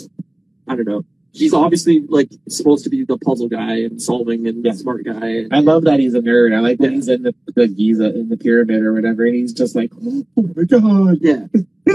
I don't know. He's obviously like supposed to be the puzzle guy and solving and Yeah. the smart guy. I love that he's a nerd. I like that Yeah. he's in the, the Giza in the pyramid or whatever, and he's just like, oh, my god. Yeah.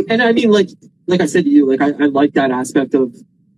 and I mean, like, like I said to you, like, I, I like that aspect of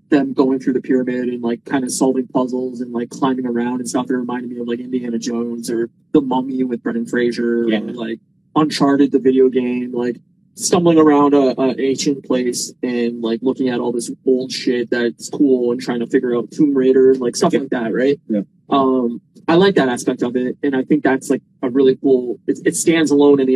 them going through the pyramid and like kind of solving puzzles and like climbing around and stuff. It reminded me of like Indiana Jones or The Mummy with Brendan Fraser Yeah. or like Uncharted, the video game, like stumbling around a, a ancient place and like looking at all this old shit that's cool and trying to figure out Tomb Raider and like stuff Yeah. like that, right? Yeah. Um, I like that aspect of it, and I think that's like a really cool. It, it stands alone in the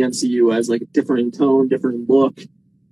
MCU as like different tone, different look.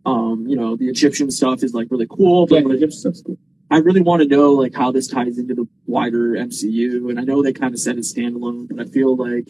Um, you know, the Egyptian stuff is like really cool, Yeah, but like, Egyptian stuff's cool. I really want to know like how this ties into the wider MCU. And I know they kind of said it's standalone, but I feel like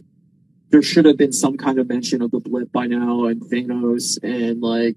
there should have been some kind of mention of the blip by now and Thanos and like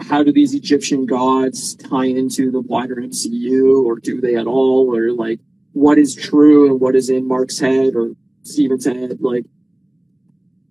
how do these Egyptian gods tie into the wider MCU or do they at all? Or like what is true and what is in Mark's head or Steven's head? Like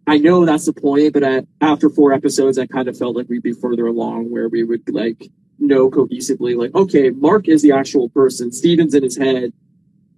I know that's the point, but at, after four episodes, I kind of felt like we'd be further along where we would like know cohesively, like, okay, Mark is the actual person, Steven's in his head,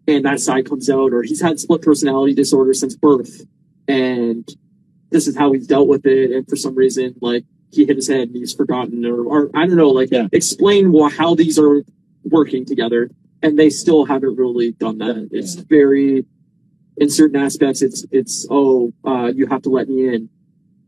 and that side comes out, or he's had split personality disorder since birth, and this is how he's dealt with it, and for some reason, like, he hit his head and he's forgotten, or, or I don't know, like, Yeah. explain wha- how these are working together, and they still haven't really done that. Yeah. It's very, in certain aspects, it's, it's, oh, uh, you have to let me in.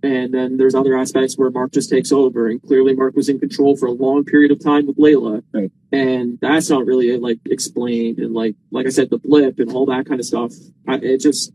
And then there's other aspects where Mark just takes over, and clearly Mark was in control for a long period of time with Layla, Right. and that's not really like explained. And like like I said, the blip and all that kind of stuff. I, it just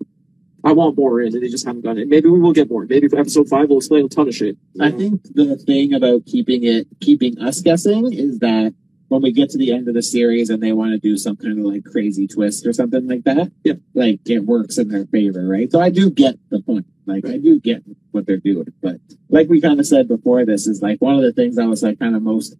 I want more in, and they just haven't done it. Maybe we will get more. Maybe for episode five, we'll explain a ton of shit. I think the thing about keeping it, keeping us guessing is that when we get to the end of the series and they want to do some kind of like crazy twist or something like that, Yeah. like it works in their favor, right? So I do get the point. Like I do get what they're doing, but like we kind of said before, this is like one of the things I was like kind of most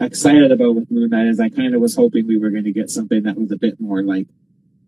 excited about with Moon Knight is I kind of was hoping we were going to get something that was a bit more like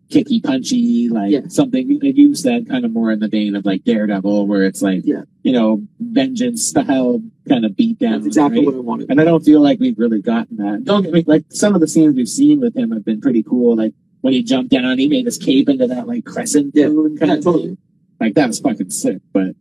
kicky punchy, like Yeah. something like you said, kind of more in the vein of like Daredevil, where it's like, Yeah. you know, vengeance style kind of beat down. That's exactly right? what I wanted. And I don't feel like we've really gotten that. Don't get me like some of the scenes we've seen with him have been pretty cool. Like when he jumped down, he made his cape into that like crescent Yeah. moon kind Yeah, of totally. thing. Like that was fucking sick. But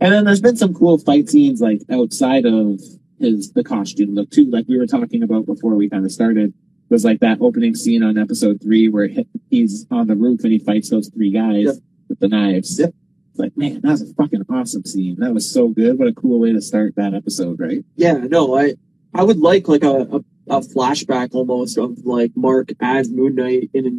and then there's been some cool fight scenes like outside of his the costume look too. Like we were talking about before we kind of started was like that opening scene on episode three where he's on the roof and he fights those three guys Yep. with the knives. Yep. It's like, man, that was a fucking awesome scene. That was so good. What a cool way to start that episode, right? Yeah, no, I I would like like a, a, a flashback almost of like Mark as Moon Knight and in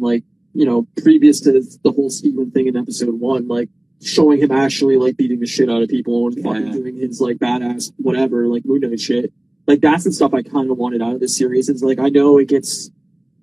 like you know previous to the whole Steven thing in episode one, like showing him actually like beating the shit out of people and fucking Yeah. doing his like badass whatever like Moon Knight shit. Like that's the stuff I kind of wanted out of this series. It's like I know it gets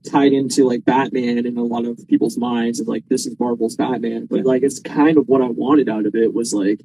tied into like Batman in a lot of people's minds of like this is Marvel's Batman, but like it's kind of what I wanted out of it was like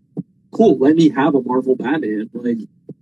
cool, let me have a Marvel Batman. Like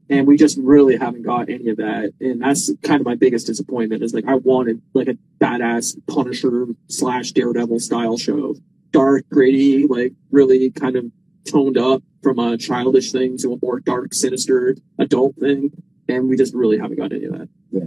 and we just really haven't got any of that. And that's kind of my biggest disappointment is like I wanted like a badass Punisher slash Daredevil style show. Dark, gritty, like really kind of toned up from a childish thing to a more dark, sinister adult thing. And we just really haven't got any of that. Yeah.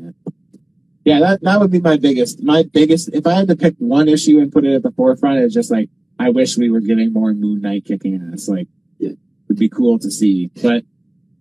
Yeah, that, that would be my biggest, my biggest, if I had to pick one issue and put it at the forefront, it's just like, I wish we were getting more Moon Knight kicking ass. Like, Yeah. it would be cool to see, but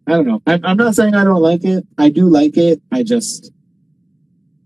I don't know. I'm, I'm not saying I don't like it. I do like it. I just,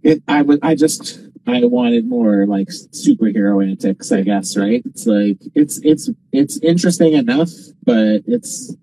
it, I would, I just, I wanted more like superhero antics, I guess, right? It's like, it's, it's, it's interesting enough, but it's,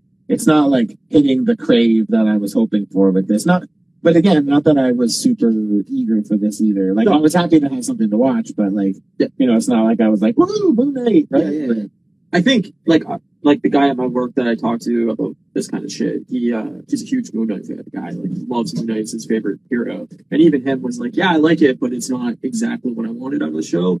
it's not like hitting the crave that I was hoping for with this. Not, but again, not that I was super eager for this either. Like No. I was happy to have something to watch, but like, Yeah. you know, it's not like I was like, woo, Moon Knight, right? Yeah, yeah. I think like uh, like the guy at my work that I talked to about this kind of shit. He uh he's a huge Moon Knight fan. Guy like loves Moon Knight. It's his favorite hero. And even him was like, yeah, I like it, but it's not exactly what I wanted out of the show.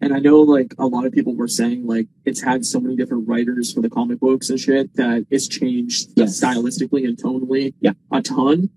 And I know like a lot of people were saying like it's had so many different writers for the comic books and shit that it's changed Yes. stylistically and tonally Yeah. a ton.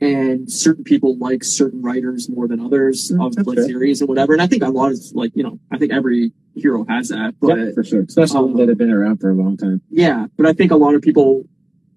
And certain people like certain writers more than others Mm, of like fair. series and whatever. And I think a lot of like you know I think every hero has that, but yeah, for sure. Especially Um, ones that have been around for a long time. yeah, but I think a lot of people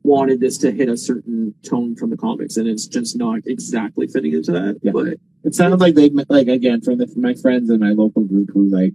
wanted this to hit a certain tone from the comics, and it's just not exactly fitting into that. Yeah. But It sounds like they like again from the, from my friends in my local group who like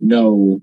know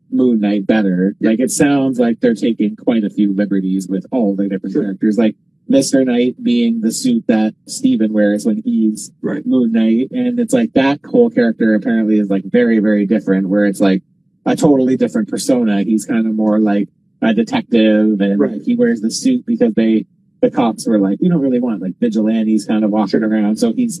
Moon Knight better. Like it sounds like they're taking quite a few liberties with all the different Sure. characters. Like Mister Knight being the suit that Steven wears when he's Right. Moon Knight, and it's like that whole character apparently is like very very different. Where it's like a totally different persona. He's kind of more like a detective, and Right. he wears the suit because they the cops were like, we don't really want like vigilantes kind of walking around. So he's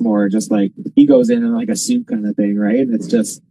more just like, he goes in in like a suit kind of thing, right? And it's just,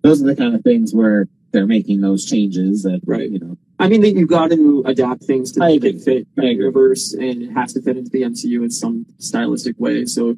those are the kind of things where they're making those changes that, Right. you know, I mean, that you've got to adapt things to make it fit the universe, and it has to fit into the MCU in some stylistic way. So.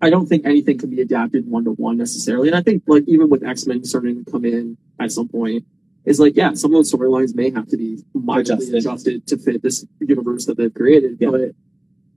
I don't think anything can be adapted one to one necessarily. And I think like even with X Men starting to come in at some point, is like, yeah, some of those storylines may have to be mildly Adjusted. adjusted, to fit this universe that they've created. Yeah. But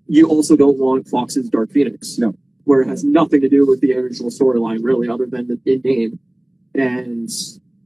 you also don't want Fox's Dark Phoenix. No. Where it has nothing to do with the original storyline, really, other than the in name. And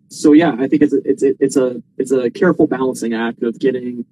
so yeah, I think it's a, it's a, it's a it's a careful balancing act of getting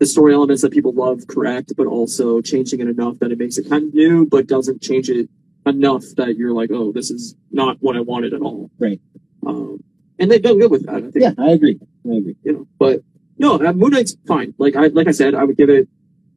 the story elements that people love correct, but also changing it enough that it makes it kind of new, but doesn't change it enough that you're like, oh, this is not what I wanted at all. Right. Um, and they've done good with that. I think. yeah, I agree. I agree. You know, but no, uh, Moon Knight's fine. Like I like I said, I would give it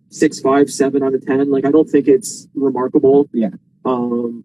six, five, seven out of ten. Like I don't think it's remarkable. Yeah. Um,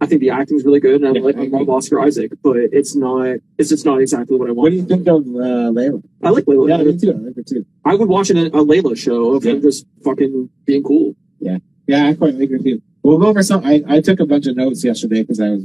I think the acting's really good, and I Yeah, like I I love. Oscar Isaac, but it's not. It's just not exactly what I want. What do you think of uh, Layla? I like Layla. Yeah, me too. I like her too. I would watch an, a Layla show of him just fucking being cool. Yeah, yeah, I quite like her too. We'll go over some. I, I took a bunch of notes yesterday because I was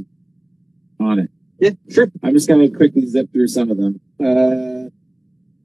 on it. Yeah, sure. I'm just going to quickly zip through some of them. Uh,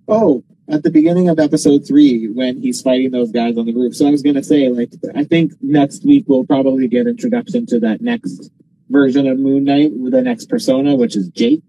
Oh, at the beginning of episode three, when he's fighting those guys on the roof. So I was gonna say, like, I think next week we'll probably get introduction to that next version of Moon Knight with the next persona, which is Jake.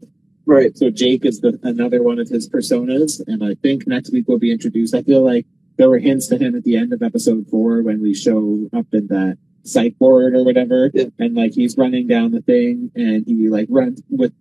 Right. So Jake is the another one of his personas, and I think next week we'll be introduced. I feel like there were hints to him at the end of episode four when we show up in that psych ward or whatever, Yeah. and like he's running down the thing, and he like runs with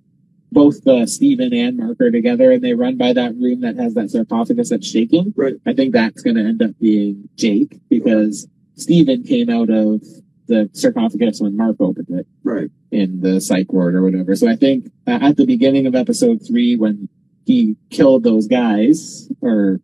both uh, Steven and Marker together, and they run by that room that has that sarcophagus that's shaking. Right. I think that's going to end up being Jake because Steven came out of the sarcophagus when Mark opened it Right. in the psych ward or whatever. So I think uh, at the beginning of episode three, when he killed those guys, or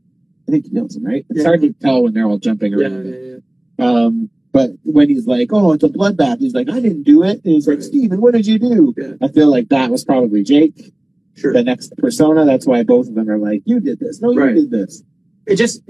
I think he kills them, right? It's Yeah. hard to tell when they're all jumping around. yeah, yeah. Um, but when he's like, "Oh, it's a bloodbath," he's like, "I didn't do it." And he's like, "Steven, what did you do?" Yeah. I feel like that was probably Jake, Sure. the next persona. That's why both of them are like, "You did this. No, you Right. did this." it just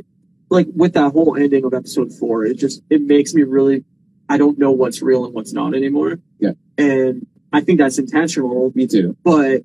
like with that whole ending of episode four, it just it makes me really I don't know what's real and what's not anymore. Yeah. And I think that's intentional, Me too. but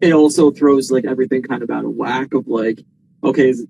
it also throws like everything kind of out of whack of like, okay, is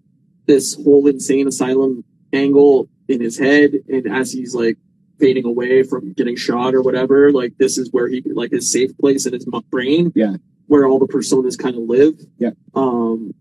this whole insane asylum angle in his head, and as he's like fading away from getting shot or whatever, like this is where he like his safe place in his brain, Yeah. where all the personas kind of live. Yeah. Um.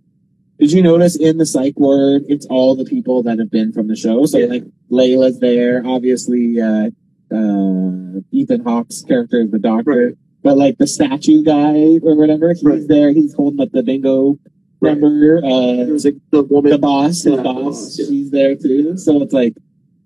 Did you notice in the psych ward, it's all the people that have been from the show? So Yeah. like Layla's there, obviously. Uh, uh, Ethan Hawke's character is the doctor, Right. but like the statue guy or whatever, he's Right. there. He's holding up the bingo Right. number. Uh, There's like the woman. the boss, his Yeah, the boss, yeah. she's there too. So it's like,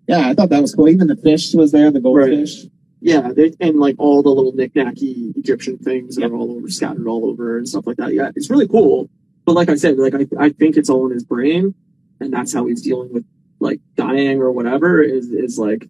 yeah, I thought that was cool. Even the fish was there, the goldfish. Yeah, they, and like all the little knick-knacky Egyptian things Yeah. are all over, scattered all over and stuff like that. Yeah, it's really cool. But like I said, like I, I think it's all in his brain, and that's how he's dealing with like dying or whatever. Is is like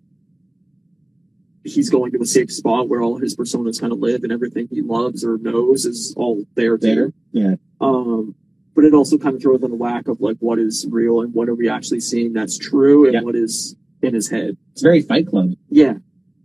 he's going to a safe spot where all his personas kind of live, and everything he loves or knows is all there. There, yeah. Um, but it also kind of throws on the whack of like what is real and what are we actually seeing that's true and Yeah. what is in his head. It's very Fight Club. Yeah.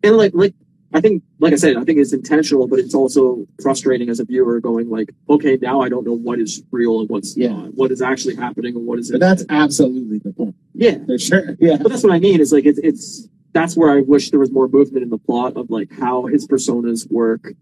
And like like I think like I said, I think it's intentional, but it's also frustrating as a viewer going like, okay, now I don't know what is real and what's Yeah. not, what is actually happening and what is But that's absolutely the point, yeah. for sure. Yeah, But that's what I mean is like it's it's that's where I wish there was more movement in the plot of like how his personas work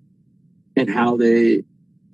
and how they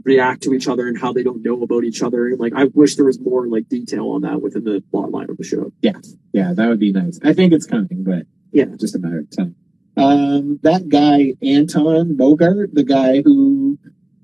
react to each other and how they don't know about each other. Like I wish there was more like detail on that within the plot line of the show. yeah, Yeah, that would be nice. I think it's coming, but Yeah. just a matter of time. Um, that guy Anton Mogart, the guy who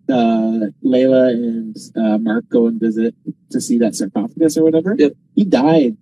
uh, Layla and uh, Mark go and visit to see that sarcophagus or whatever. Yep. He died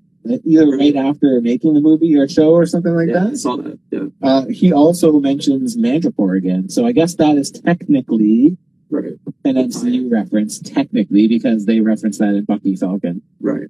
either right after making the movie or show or something like yeah, I that. saw that. Yeah. Uh, he also mentions Madripoor again, so I guess that is technically Right. an MCU reference, technically, because they reference that in Bucky Falcon. Right.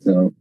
So,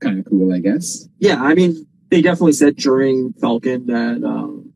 kind of cool, I guess. Yeah, I mean, they definitely said during Falcon that um,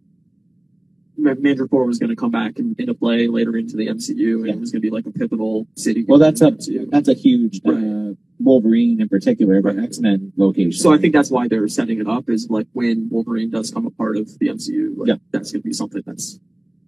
Ma- Madripoor was going to come back in, into play later into the MCU, and Yeah. it was going to be like a pivotal city. Well, that's a the MCU. that's a huge uh, Wolverine in particular, but Right. X Men location. So I think that's why they're setting it up is like when Wolverine does come a part of the MCU, like, Yeah. that's going to be something that's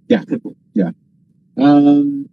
Yeah. pivotal. Um,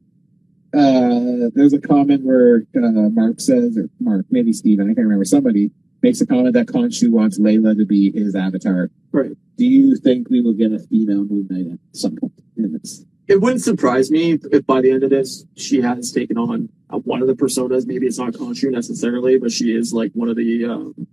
uh, there's a comment where uh, Mark says, or Mark, maybe Steven, I can't remember, somebody makes a comment that Khonshu wants Layla to be his avatar. Right. Do you think we will get a female Moon Knight at some point in this? It wouldn't surprise me if by the end of this she has taken on one of the personas. Maybe it's not Khonshu necessarily, but she is like one of the um,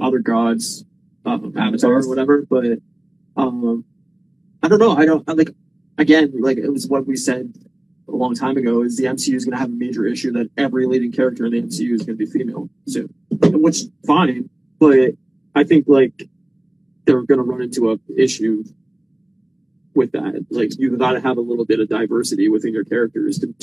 other gods, um, avatar or whatever. But um, I don't know. I don't I, like. Again, like it was what we said a long time ago. Is the MCU is going to have a major issue that every leading character in the MCU is going to be female soon, which is fine. But I think like they're going to run into a issue with that. Like you've got to have a little bit of diversity within your characters to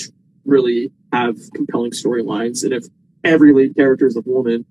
really have compelling storylines. And if every lead character is a woman,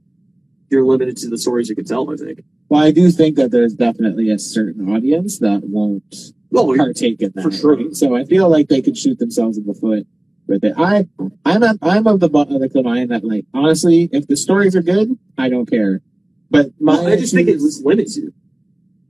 you're limited to the stories you can tell. I think. Well, I do think that there's definitely a certain audience that won't Well, partake in that. For sure. right? So I feel like they could shoot themselves in the foot with it. I, I'm, a, I'm of the, the mind that like, honestly, if the stories are good, I don't care. But my, I just think it just limits you.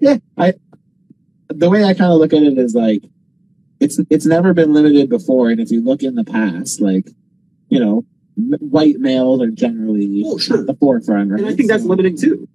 yeah, I, the way I kind of look at it is like, it's, it's never been limited before. And if you look in the past, like, you know, m- white males are generally Oh, sure. at the forefront, right? And I think that's So- limiting too.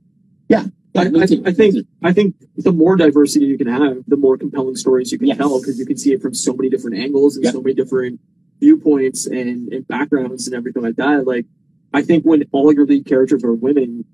Yeah. I, I. I think I think the more diversity you can have, the more compelling stories you can Yes. tell because you can see it from so many different angles and Yeah. so many different viewpoints and, and backgrounds and everything like that. Like, I think when all your lead characters are women,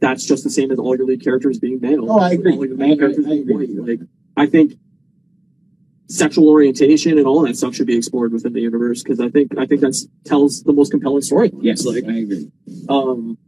that's just the same as all your lead characters being male. Oh, I agree. All your I lead agree. characters I being agree. white. Like, I think sexual orientation and all that stuff should be explored within the universe because I think I think that's tells the most compelling story. Yes, like I agree. um,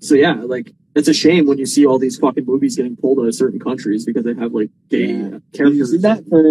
so yeah, like it's a shame when you see all these fucking movies getting pulled out of certain countries because they have like gay Yeah. You characters. see that for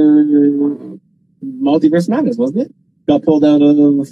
Multiverse Madness, wasn't it? Got pulled out of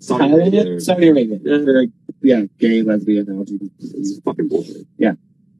Saudi Arabia. Saudi Arabia. Yeah. For, yeah, gay, lesbian, LGBT. It's fucking bullshit. Yeah,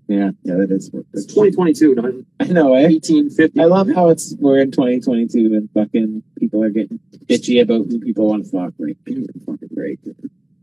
yeah, yeah, that is. It's 2022, not I know, eh? 1850. I love how it's we're in 2022 and fucking people are getting bitchy about who people want to fuck. Like, give fucking break.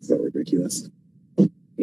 So ridiculous.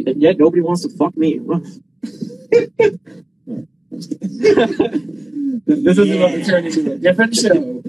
And yet nobody wants to fuck me. This is about to turn into a different show.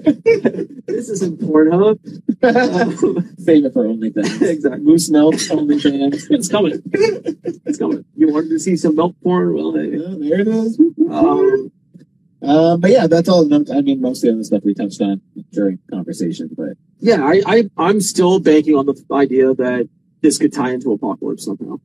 this isn't Pornhub. Save it for OnlyFans. exactly. Moose milk, OnlyFans. It's coming. It's coming. You wanted to see some milk porn? Well, hey. Yeah, there it is. Um, Um, but yeah, that's all. I mean, mostly on the stuff we touched on during conversation. But yeah, I, I, I'm still banking on the idea that this could tie into Apocalypse somehow.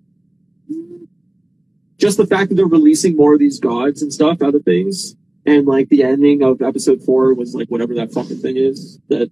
Just the fact that they're releasing more of these gods and stuff out of things, and like the ending of episode four was like whatever that fucking thing is, that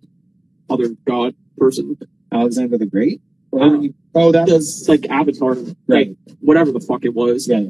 other god person Alexander the Great. Uh, oh, that was does like Avatar, right. whatever the fuck it was. Yeah, yeah.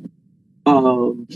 um,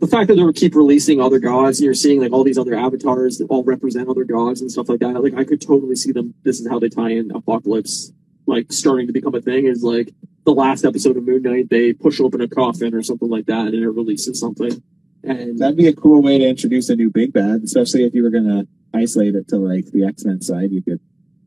the fact that they would keep releasing other gods and you're seeing like all these other avatars that all represent other gods and stuff like that, like I could totally see them. This is how they tie in Apocalypse, like starting to become a thing. Is like the last episode of Moon Knight, they push open a coffin or something like that, and it releases something. And That'd be a cool way to introduce a new big bad, especially if you were gonna isolate it to like the X Men side. You could.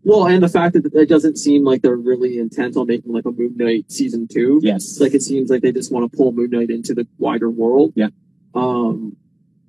well, and the fact that it doesn't seem like they're really intent on making like a Moon Knight season two. Yes. like it seems like they just want to pull Moon Knight into the wider world. Yeah. Um,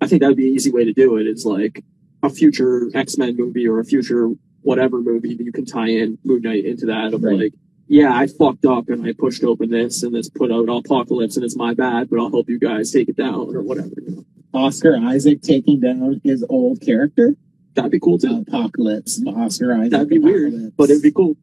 I think that would be an easy way to do it. it. Is like a future X Men movie or a future whatever movie that you can tie in Moon Knight into that of Right. like, yeah, I fucked up and I pushed open this and this put out Apocalypse and it's my bad, but I'll help you guys take it down or whatever. You know? Oscar Isaac taking down his old character. That'd be cool too. Apocalypse. Oscar Isaac. That'd be weird, but it'd be cool.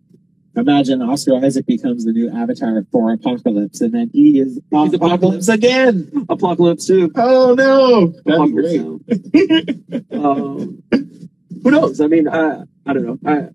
Imagine Oscar Isaac becomes the new avatar for Apocalypse, and then he is He's Apocalypse again. Apocalypse too. Oh no, that'd be great. um, who knows? I mean, I I don't know. I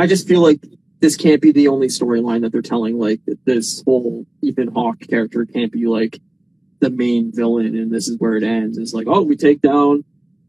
I just feel like this can't be the only storyline that they're telling. Like this whole Ethan Hawke character can't be like the main villain, and this is where it ends. It's like, oh, we take down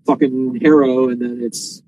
fucking Harrow, and then it's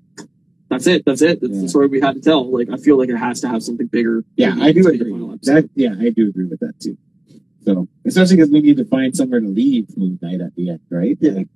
that's it. That's it. That's Yeah. the story we had to tell. Like, I feel like it has to have something bigger. Yeah, I do to be the agree. That yeah, I do agree with that too. So especially because we need to find somewhere to leave Moon Knight at the end, right? Yeah. Like,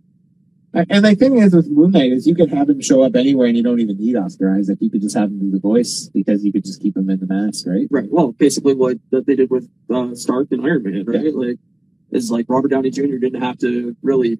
and the thing is with Moon Knight is you could have him show up anywhere and you don't even need Oscar Isaac. You could just have him do the voice because you could just keep him in the mask, right? Right. Well, basically what that they did with uh, Stark and Iron Man, right? Like, is like Robert Downey Jr. didn't have to really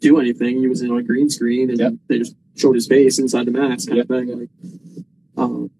do anything. He was in on green screen, and Yep. they just showed his face inside the mask, kind of thing. Like, um,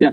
yeah,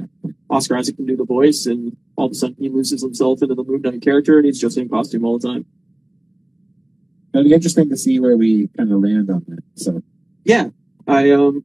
Oscar Isaac can do the voice, and all of a sudden he loses himself into the Moon Knight character, and he's just in costume all the time. It'll be interesting to see where we kind of land on that. So Yeah, I um,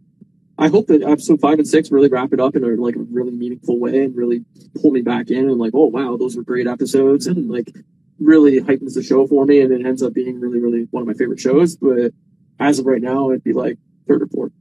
I hope that episode five and six really wrap it up in a like a really meaningful way and really pull me back in and like, oh wow, those were great episodes and like really heightens the show for me and it ends up being really, really one of my favorite shows. But as of right now, it'd be like third or fourth.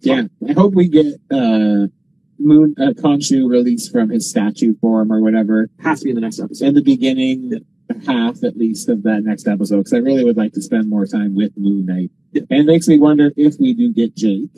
yeah, I hope we get uh Moon uh, Khonshu released from his statue form or whatever Has to be in the next episode. in the beginning half at least of that next episode because I really would like to spend more time with Moon Knight. Yeah. And it makes me wonder if we do get Jake,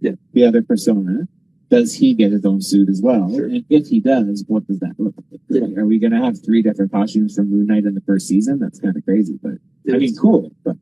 Yeah. the other persona, does he get his own suit as well? Sure. And if he does, what does that look like? Yeah. Are we going to have three different costumes from Moon Knight in the first season? That's kind of crazy, but I mean, cool. But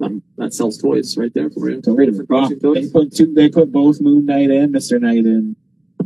um, that sells toys right there for you. Three different costume they toys. put two, they put both Moon Knight and Mister Knight in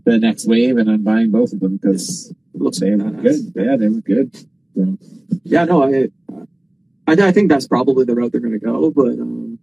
the next wave, and I'm buying both of them because Looks they look good. Yeah, they look good. So, Yeah, no, I, I, I think that's probably the route they're going to go, but um,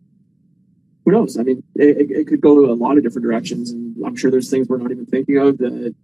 who knows? I mean, it, it, it could go a lot of different directions, and I'm sure there's things we're not even thinking of that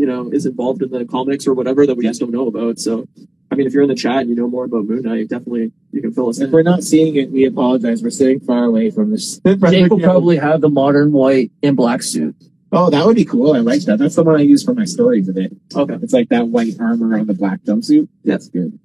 you know, is involved in the comics or whatever that we just don't know about. So, I mean, if you're in the chat and you know more about Moon Knight, definitely you can fill us If in. If we're not seeing it, we apologize. We're sitting far away from this. from Jake will probably have the modern white and black suit. Oh, that would be cool. I like that. That's the one I use for my story today. Okay. It's like that white armor on the black jumpsuit. That's good.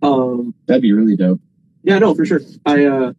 Um, That'd be really dope. yeah, no, for sure. I, uh,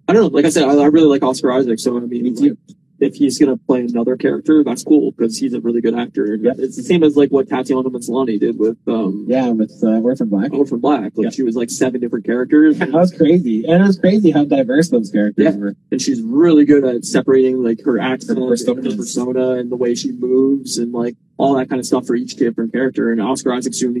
I don't know. Like I said, I, I really like Oscar Isaac. So, I mean, like, if he's going to play another character, that's cool because he's a really good actor. Yeah. It's the same as like what Tatiana Maslany did with, um, Yeah, with uh, Orphan Black. Orphan Black. Like Yeah. she was like seven different characters. That was crazy. And it was crazy how diverse those characters Yeah. were. and she's really good at separating like her accent, Her her persona, and the way she moves, and like all that kind of stuff for each different character. And Oscar Isaac's doing the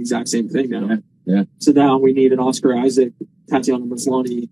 exact same thing now. Yeah, yeah. So now we need an Oscar Isaac, Tatiana Maslany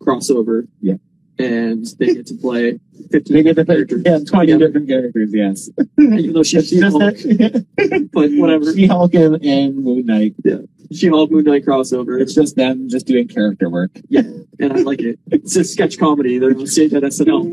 crossover. Yeah. And they get to play They fifteen get the characters. yeah, 20 Yeah. different characters, yes. Even though she's She-Hulk, but whatever. She-Hulk and, and Moon Knight. Yeah. She-Hulk Moon Knight crossover. It's just them just doing character work. Yeah, and I like it. It's a sketch comedy. They're on stage at SNL.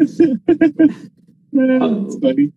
It's funny.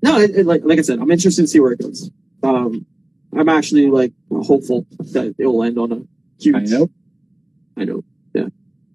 No, it, it, like like I said, I'm interested to see where it goes. Um, I'm actually like hopeful that it will end on a huge. I know. I know. Yeah.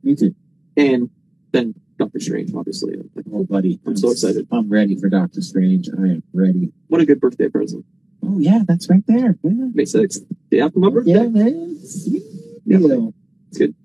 Me too. And then Doctor Strange, obviously. Oh, buddy. I'm so excited. I'm ready for Doctor Strange. I am ready. What a good birthday present. Oh, yeah, that's right there. Yeah, May 6th, day after my birthday. yeah man. Sweet. Yeah. deal. It's good.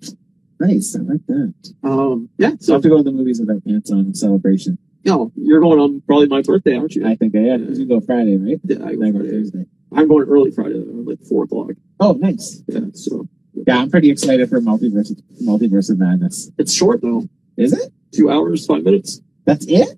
Nice. I like that. Um, yeah. So I have to go to the movies with our pants on in celebration. no, you're going on probably my birthday, aren't you? I think I am. You go Friday, right? yeah, I I go. Thursday. I'm going early Friday, though, like four o'clock. Oh, nice. Yeah. So Yeah, I'm pretty excited for Multiverse Multiverse of Madness. it's short though. Is it? Two hours, five minutes. That's it?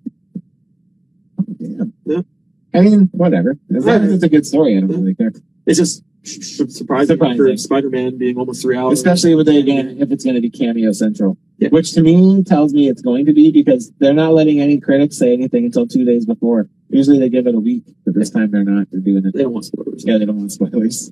Oh, damn. Yeah. I mean, whatever. As long as it's a good story, I don't really care. It's just sh- surprising, for Spider-Man being almost three hours. Especially with they gonna, if it's going to be cameo central, Yeah. which to me tells me it's going to be because they're not letting any critics say anything until two days before. Usually they give it a week, but this time they're not. They're doing it. They don't want spoilers. Yeah, they don't want spoilers.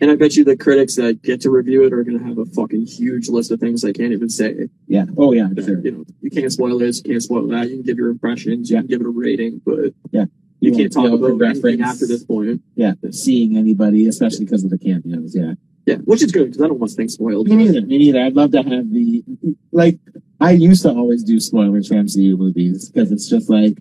And I bet you the critics that get to review it are going to have a fucking huge list of things they can't even say. Yeah. Oh yeah, sure. You know, you can't spoil this, you can't spoil that. You can give your impressions, you Yeah. can give it a rating, but Yeah. you, You can't talk won't be able about reference- after this point. Yeah, seeing anybody, especially because of the cameos. Yeah. Yeah, which is good because I don't want things spoiled. Me neither. Me neither. I'd love to have the like. I used to always do spoilers for MCU movies because it's just like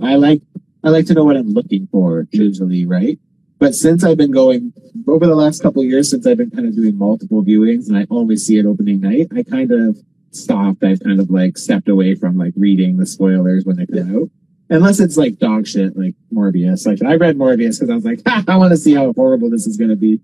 I like I like to know what I'm looking for usually, right? But since I've been going over the last couple of years, since I've been kind of doing multiple viewings and I always see it opening night, I kind of stopped. I've kind of like stepped away from like reading the spoilers when they come out. Unless it's like dog shit, like Morbius. Like I read Morbius because I was like, ha, I want to see how horrible this is going to be.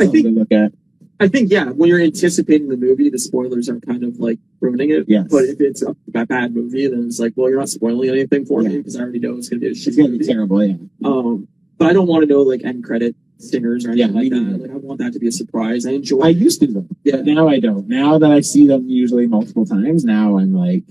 I Something think to look at. I think yeah, when you're anticipating the movie, the spoilers are kind of like ruining it. Yes. But if it's a bad movie, then it's like, well, you're not spoiling anything for me because I already know it's going to be a It's going to be terrible. Yeah. Um, but I don't want to know like end credit stingers or anything Yeah, like that. neither. Like I want that to be a surprise. I enjoy. I used to though. yeah, Now I don't. Now that I see them usually multiple times, now I'm like,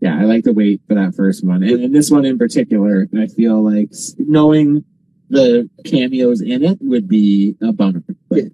yeah, I like to wait for that first one. And in this one in particular, I feel like knowing the cameos in it would be a bummer. But Yeah.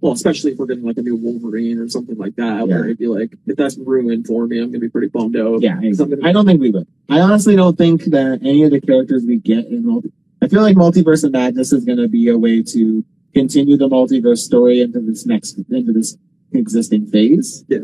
well, especially if we're getting like a new Wolverine or something like that, where it'd be like, if that's ruined for me, I'm gonna be pretty bummed out. yeah, I, I don't think we would. I honestly don't think that any of the characters we get in multi. I feel like Multiverse of Madness is going to be a way to continue the multiverse story into this next into this existing phase. Yeah.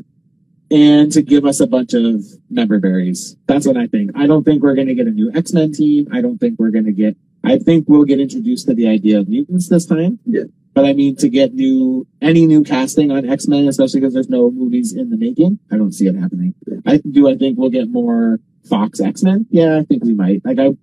and to give us a bunch of member berries. That's what I think. I don't think we're going to get a new X Men team. I don't think we're going to get. I think we'll get introduced to the idea of mutants this time. Yeah. But I mean, to get new any new casting on X Men, especially because there's no movies in the making, I don't see it happening. I do. I think we'll get more Fox X Men. Yeah, I think we might. Like, I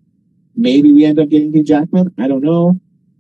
maybe we end up getting Hugh Jackman. I don't know.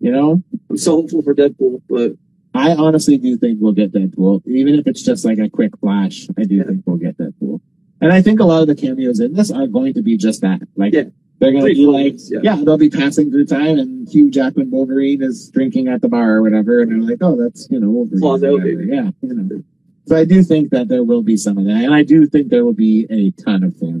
You know, I'm so hopeful for Deadpool, but I honestly do think we'll get Deadpool, even if it's just like a quick flash. I do Yeah. think we'll get Deadpool, and I think a lot of the cameos in this are going to be just that. Like Yeah. they're going to be like, yeah. yeah. they'll be passing through time, and Hugh Jackman Wolverine is drinking at the bar or whatever, and they're like, oh, that's you know Wolverine. baby. Yeah, you know. So I do think that there will be some of that, and I do think there will be a ton of fan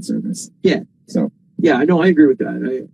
service. Yeah. So yeah, I know I agree with that. I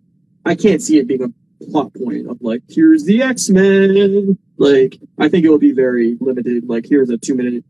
I can't see it being a plot point of like, here's the X Men. Like, I think it will be very limited. Like, here's a two minute,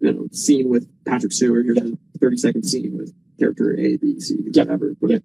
you know, scene with Patrick Stewart. Here's a thirty second scene with character A, B, C, Yeah. whatever. But yeah,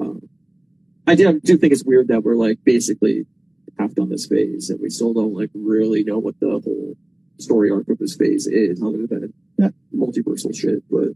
um, I do, do think it's weird that we're like basically half done this phase and we still don't like really know what the whole story arc of this phase is other than Yeah. multiversal shit. But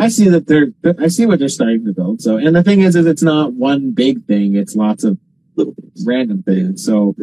I see that they're. I see what they're starting to build. So, and the thing is, is it's not one big thing. It's lots of little things. random things. So,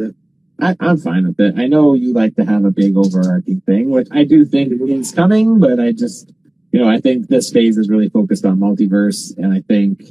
I, I'm fine with it. I know you like to have a big overarching thing, which I do think is coming, but I just, you know, I think this phase is really focused on multiverse, and I think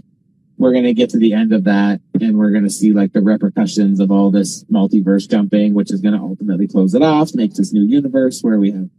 we're gonna get to the end of that, and we're gonna see like the repercussions of all this multiverse jumping, which is gonna ultimately close it off, make this new universe where we have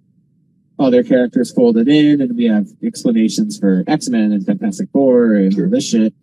other characters folded in, and we have explanations for X Men and Fantastic Four and all this shit.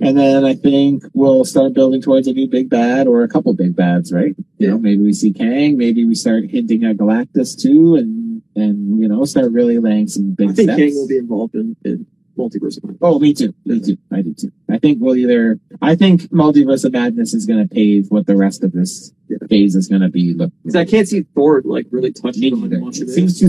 And then I think we'll start building towards a new big bad or a couple big bads, right? Yeah. You know, maybe we see Kang, maybe we start hinting at Galactus too, and and you know, start really laying some big I think steps. Kang will be involved in, in multiverse of Madness. Oh, me too. Me too. I do too. I think we'll either. I think Multiverse of Madness is going to pave what the rest of this Yeah. phase is going to be. Look, Because I can't see Thor like really touching on much It of it. seems too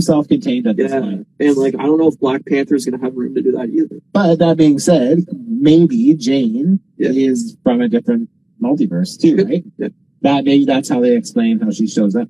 self-contained at this yeah, point. and like I don't know if Black Panther is going to have room to do that either. But that being said, maybe Jane Yeah. is from a different multiverse too, right? yeah. That maybe that's how they explain how she shows up.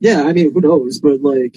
Yeah, I mean, who knows? But like,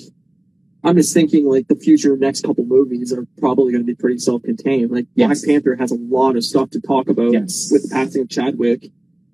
I'm just thinking like the future next couple movies are probably going to be pretty self-contained. Like Yes. Black Panther has a lot of stuff to talk about Yes. with the passing of Chadwick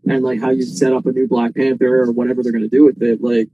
and like how you set up a new Black Panther or whatever they're going to do with it. Like,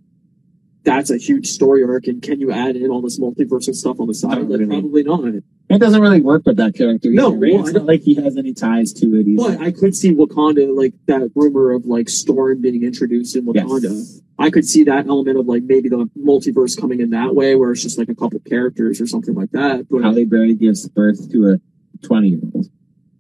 that's a huge story arc. And can you add in all this multiversal stuff on the side? Like, really. probably not. It doesn't really work with that character. No, right? well, it's not like he has any ties to it either. But I could see Wakanda, like that rumor of like Storm being introduced in Wakanda. Yes. I could see that element of like maybe the multiverse coming in that way, where it's just like a couple characters or something like that. But Halle Berry gives birth to a 20 year old.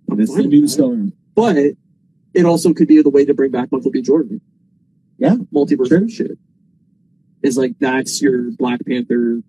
I'm It's the new storm. But it also could be the way to bring back Michael B. Jordan. Yeah, multiverse sure. shit. Is like that's your Black Panther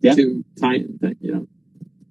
Yeah. two tie-in thing, you know.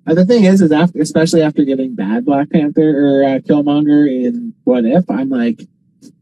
And the thing is, is after, especially after getting bad Black Panther or uh, Killmonger in What If, I'm like,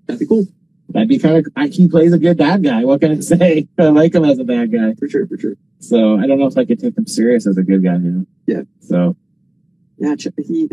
That'd be cool that'd be kind of. I, he plays a good bad guy. What can I say? I like him as a bad guy. for sure, for sure. So I don't know if I could take him serious as a good guy. You know? Yeah. So Yeah, he,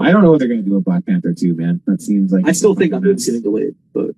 I don't know what they're gonna do with Black Panther too, man. That seems like I still think that movie's getting delayed, but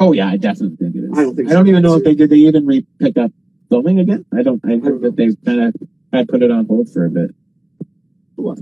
Oh yeah, I definitely think it is. I don't think I don't so. even know if they did. They even re pick up filming again. I don't. I heard that they kind of had put it on hold for a bit. What?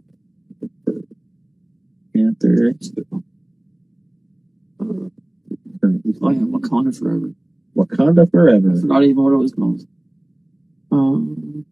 Panther. uh, Oh yeah. Wakanda Forever. Wakanda Forever. I forgot even what it was called. Um,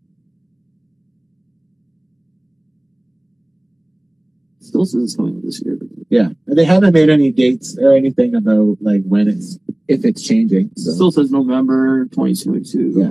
still says it's coming this year. Yeah, and they haven't made any dates or anything about like when it's if it's changing. So. still says November 2022. Yeah.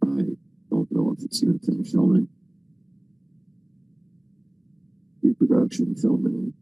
but I don't know if it's even finished filming. Pre-production filming.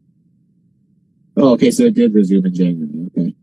Oh, okay, so it did resume in January. Okay.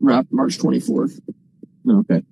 Wrapped March 24th. Okay.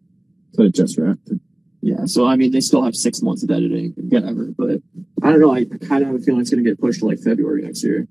So it just wrapped. Yeah, so I mean, they still have six months of editing and whatever, but I don't know. I kind of have a feeling it's going to get pushed to like February next year.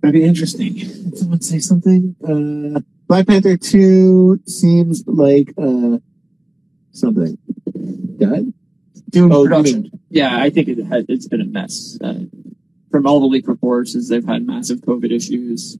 That'd be interesting. Did someone say something? Uh, Black Panther 2 seems like, uh, something. Done? doing Oh, production. mean- Yeah, I think it had, it's been a mess. Uh, from all the leak reports, is they've had massive COVID issues.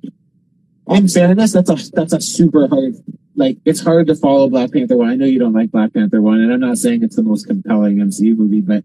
In fairness, that's a, that's a super hard, like, it's hard to follow Black Panther 1. I know you don't like Black Panther 1, and I'm not saying it's the most compelling MCU movie, but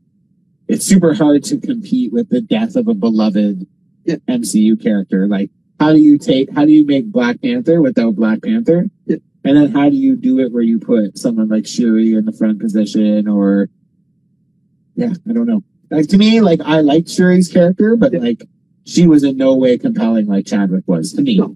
it's super hard to compete with the death of a beloved Yeah. MCU character. Like, how do you take, how do you make Black Panther without Black Panther? Yeah. And then how do you do it where you put someone like Shuri in the front position or, yeah, I don't know. Like, to me, like, I liked Shuri's character, but Yeah. like, she was in no way compelling like Chadwick was to me. No.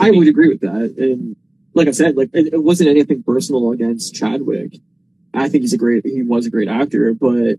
I would agree with that. And like I said, like it, it wasn't anything personal against Chadwick. I think he's a great, he was a great actor, but,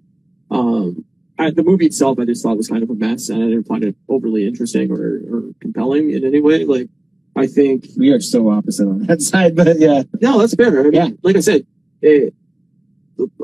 um, I, the movie itself, I just thought was kind of a mess and I didn't find it overly interesting or, or compelling in any way. Like, I think, We are so opposite on that side, but yeah. no, that's fair. I mean, Yeah. like I said, it,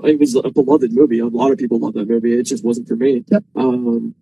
it was a beloved movie. A lot of people love that movie. It just wasn't for me. Yep. Um,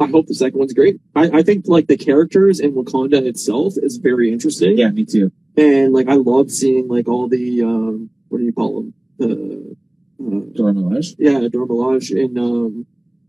I hope the second one's great. I, I think like the characters in Wakanda itself is very interesting. Yeah, me too. And like I love seeing like all the um what do you call them? The uh, Dora Milaje. yeah, Dora Milaje in um,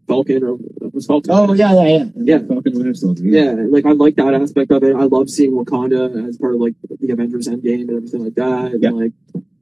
Falcon or was Falcon. Oh yeah, yeah, yeah. Yeah. Falcon Winter Soldier. Yeah, like I like that aspect of it. I love seeing Wakanda as part of like the Avengers Endgame and everything like that. And, Yeah. like,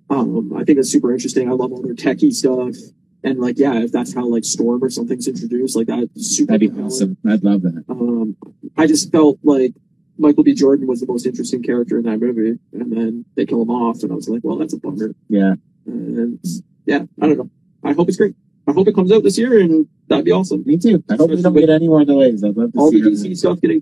um, I think it's super interesting. I love all their techie stuff. And like, yeah, if that's how like Storm or something's introduced, like that's super. That'd be compelling. awesome. I'd love that. Um, I just felt like Michael B. Jordan was the most interesting character in that movie, and then they kill him off, and I was like, well, that's a bummer. Yeah. And yeah, I don't know. I hope it's great. I hope it comes out this year, and that'd be awesome. Me too. I hope we don't get any more delays. I'd love to All see the it. DC stuff getting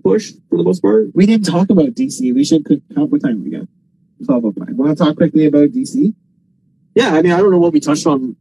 pushed for the most part. We didn't talk about DC. We should. How what time we got? Twelve oh five. Want to talk quickly about DC? Yeah, I mean, I don't know what we touched on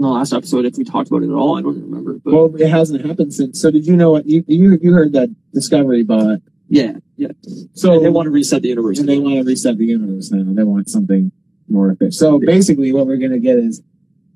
in the last episode. If we talked about it at all, I don't remember. But Well, it hasn't happened since. So did you know what you you you heard that Discovery bought? yeah, yeah. So they want to reset the universe. and they want to reset the universe now. They want something more efficient. So basically, what we're gonna get is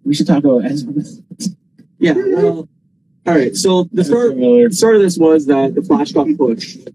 we should talk about Ezra. Yeah. Well, all right. So the start the start of this was that the Flash got pushed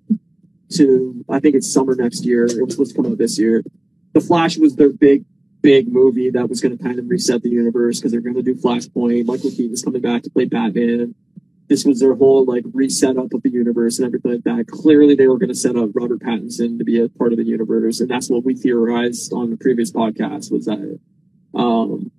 to I think it's summer next year. It was supposed to come out this year. The Flash was their big, big movie that was going to kind of reset the universe because they're going to do Flashpoint. Michael Keaton's coming back to play Batman. This was their whole like reset up of the universe and everything like that. Clearly, they were going to set up Robert Pattinson to be a part of the universe, and that's what we theorized on the previous podcast was that um,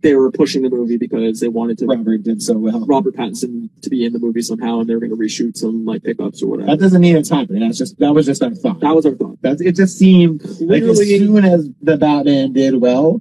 they were pushing the movie because they wanted to Robert did so well. Robert Pattinson to be in the movie somehow, and they were going to reshoot some like pickups or whatever. That doesn't mean it's happening. That's just that was just our thought. That was our thought. That's it. Just seemed like as Clearly, soon as the Batman did well,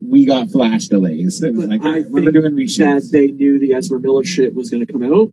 we got Flash delays. It was like I we're think doing that they knew the Ezra Miller shit was going to come out,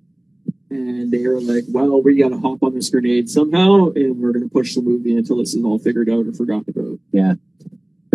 and they were like, "Well, we got to hop on this grenade somehow, and we're going to push the movie until this is all figured out or forgotten about."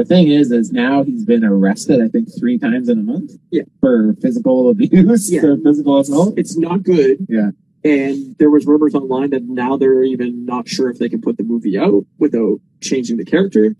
The thing is, is now he's been arrested. I think three times in a month. Yeah. For physical abuse. Yeah. For physical assault. It's not good. Yeah. And there was rumors online that now they're even not sure if they can put the movie out without changing the character.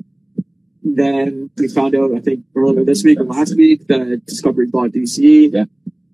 Then we found out, I think earlier this week or last week, that Discovery bought DC. Yeah.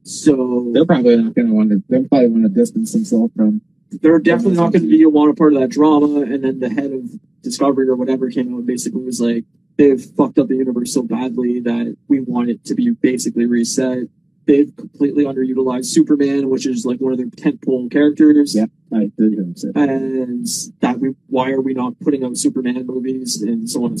So They're probably not going to want to. They'll probably want to distance themselves from. they're definitely not going to be a want a part of that drama. And then the head of Discovery or whatever came out and basically was like, they've fucked up the universe so badly that we want it to be basically reset. They've completely underutilized Superman, which is like one of their tentpole characters. Yeah. I did hear him say that. And that we, why are we not putting out Superman movies and so on and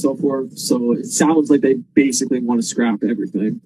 so forth? So it sounds like they basically want to scrap everything.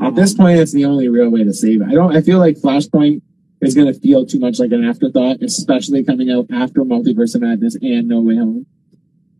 At this point, it's the only real way to save it. I don't. I feel like Flashpoint is going to feel too much like an afterthought, especially coming out after Multiverse of Madness and No Way Home.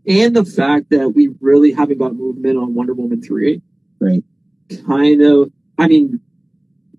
And the fact that we really haven't got movement on Wonder Woman 3. Right. Kind of, I mean,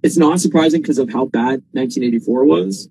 it's not surprising because of how bad 1984 was,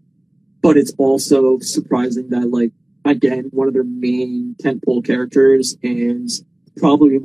but it's also surprising that, like, again, one of their main tentpole characters and probably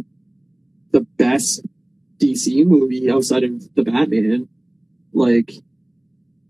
the best DC movie outside of the Batman, like,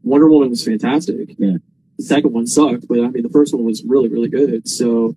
Wonder Woman was fantastic. Yeah. The second one sucked, but I mean, the first one was really, really good. So,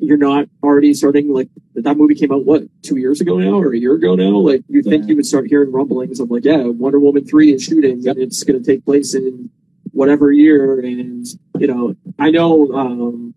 you're not already starting like that movie came out what two years ago now or a year ago now like you think Yeah. you would start hearing rumblings of like yeah wonder woman 3 is shooting Yep. and it's going to take place in whatever year and you know i know um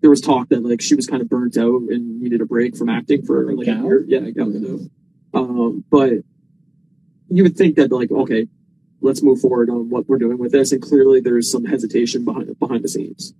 there was talk that like she was kind of burnt out and needed a break from acting for like a Gal? year yeah Gal Gadot. um but you would think that like okay let's move forward on what we're doing with this and clearly there's some hesitation behind behind the scenes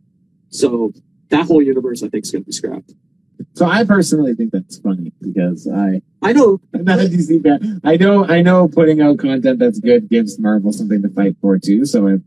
so that whole universe, I think, is going to be scrapped. So I personally think that's funny because I, I know, I'm not a DC fan. I know, I know, putting out content that's good gives Marvel something to fight for too. So I,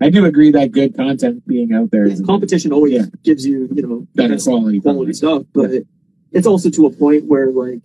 I do agree that good content being out there is competition always Yeah. gives you, you know, better quality. quality stuff, but it's also to a point where, like,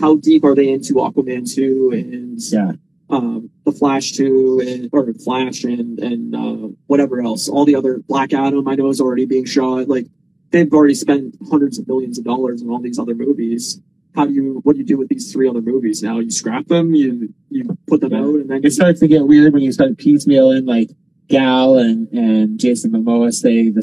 how deep are they into Aquaman 2 and Yeah, um, the Flash 2 and or Flash and and uh, whatever else? All the other Black Adam, I know, is already being shot. Like, they've already spent hundreds of millions of dollars on all these other movies. How do you what do you do with these three other movies now? You scrap them, you you put them Yeah. out, and then you it starts to get weird when you start piecemealing like Gal and and Jason Momoa stay the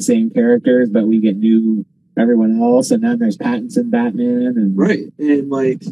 same characters, but we get new everyone else, and then there's Pattinson Batman and Right. And like,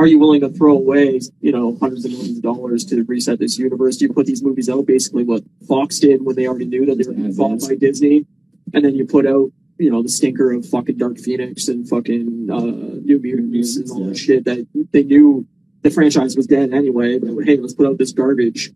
are you willing to throw away, you know, hundreds of millions of dollars to reset this universe? Do you put these movies out basically what Fox did when they already knew that they were being bought by Disney? And then you put out, you know, the stinker of fucking Dark Phoenix and fucking uh, New Mutants and all that shit that they knew the franchise was dead anyway. But hey, let's put out this garbage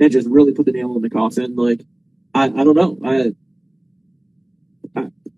and just really put the nail in the coffin. Like, I, I don't know. I,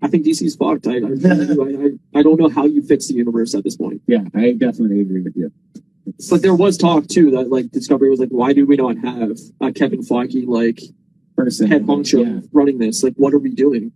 I, think DC's fucked. I, I. I, don't know how you fix the universe at this point. Yeah, I definitely agree with you. But there was talk too that like Discovery was like, why do we not have uh, Kevin Feige like Person, head honcho yeah. running this? Like, what are we doing?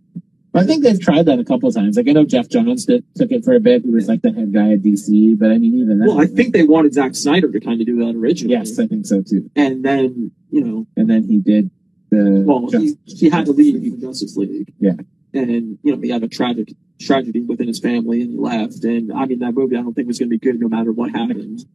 I think they've tried that a couple times. Like I know Geoff Johns did, took it for a bit. He was like the head guy at DC, but I mean even then. Well, I think they wanted Zack Snyder to kind of do that originally. yes, I think so too. and then you know, And then he did the. well, he, he had to leave the Justice League. Yeah. And you know, he had a tragic tragedy within his family, and he left. And I mean, that movie I don't think was going to be good no matter what happened.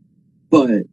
But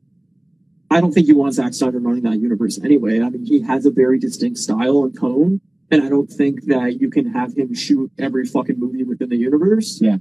I don't think you want Zack Snyder running that universe anyway. I mean, he has a very distinct style and tone. And I don't think that you can have him shoot every fucking movie within the universe. Yeah.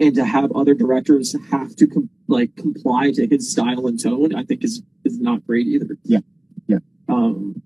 And to have other directors have to com- like comply to his style and tone, I think is is not great either. Yeah. Yeah. Um,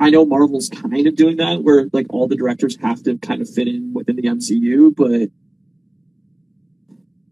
I know Marvel's kind of doing that, where like all the directors have to kind of fit in within the MCU, but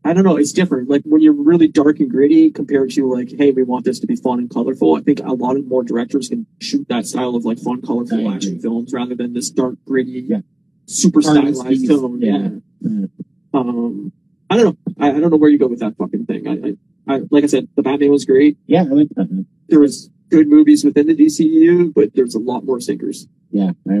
I don't know. It's different. Like when you're really dark and gritty compared to like, hey, we want this to be fun and colorful. I think a lot of more directors can shoot that style of like fun, colorful action films rather than this dark, gritty, Yeah. super stylized tone. Yeah. Yeah. Um, I don't know. I, I don't know where you go with that fucking thing. I, I, I, like I said, the Batman was great. Yeah, I like that. There was good movies within the DCU, but there's a lot more sinkers. Yeah, I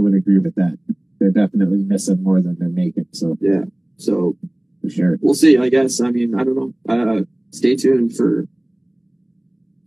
would agree with that. They're definitely missing more than they're making. So Yeah. So for sure. we'll see. I guess. I mean, I don't know. Uh, stay tuned for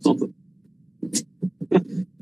something.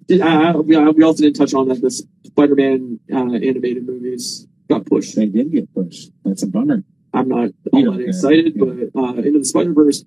Did, uh, we, uh, we also didn't touch on that the Spider-Man uh, animated movies got pushed. They did get pushed. That's a bummer. I'm not all that excited, Yeah. but uh, Into the Spider-Verse,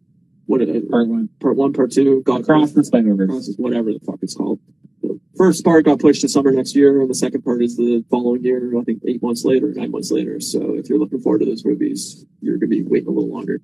what it, Part one. part one, part two, got Across the Spider Verse. Whatever the fuck it's called. The first part got pushed to summer next year, and the second part is the following year. I think eight months later, nine months later. So if you're looking forward to those movies, you're gonna be waiting a little longer.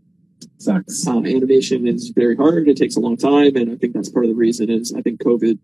Sucks. Uh, animation is very hard. It takes a long time, and I think that's part of the reason. Is I think COVID,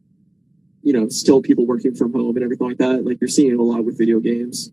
you know, still people working from home and everything like that. Like you're seeing it a lot with video games.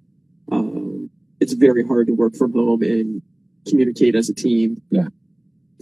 Um, it's very hard to work from home and communicate as a team. Yeah.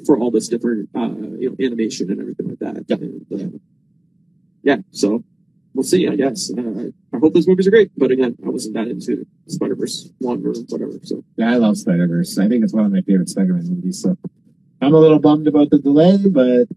For all this different, uh, you know, animation and everything like that. Yeah. And, uh, yeah. So we'll see. I guess. Uh, I hope those movies are great. But again, I wasn't that into Spider Verse one or whatever. So Yeah, I love Spider Verse. I think it's one of my favorite Spider Man movies. So I'm a little bummed about the delay, but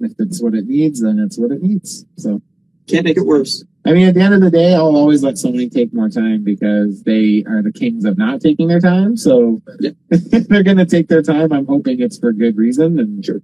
if it's what it needs, then it's what it needs. So can't make it worse. I mean, at the end of the day, I'll always let Sony take more time because they are the kings of not taking their time. So Yeah. if they're going to take their time, I'm hoping it's for good reason. And Sure.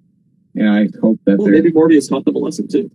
you know, I hope that Well, maybe Morbius taught them a lesson too.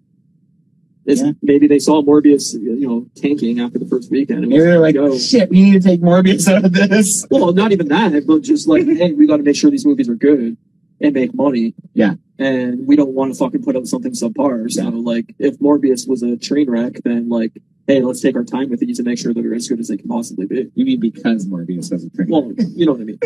Yeah. Maybe they saw Morbius, you know, tanking after the first weekend. and maybe they're like, go. shit, we need to take Morbius out of this. Well, not even that, but just like, hey, we got to make sure these movies are good and make money. Yeah. And we don't want to fucking put out something subpar. So, Yeah. like, if Morbius was a train wreck, then like, hey, let's take our time with these and make sure that they're as good as they can possibly be. You mean because Morbius doesn't train? Well, you know what I mean.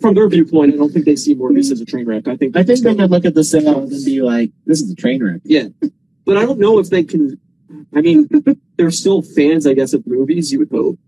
From their viewpoint, I don't think they see Morbius as a train wreck. I think I think they could look at the sales and be like, this is a train wreck. Yeah. But I don't know if they can. I mean, they're still fans, I guess, of movies, you would hope.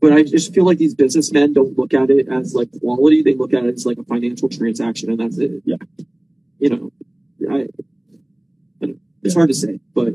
But I just feel like these businessmen don't look at it as like quality. They look at it as like a financial transaction, and that's it. Yeah. You know, I, I it's hard to say, but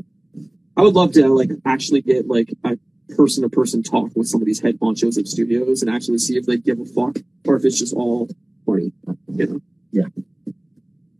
I would love to like actually get like a person to person talk with some of these head honchos at studios and actually see if they give a fuck or if it's just all money. You know. Yeah.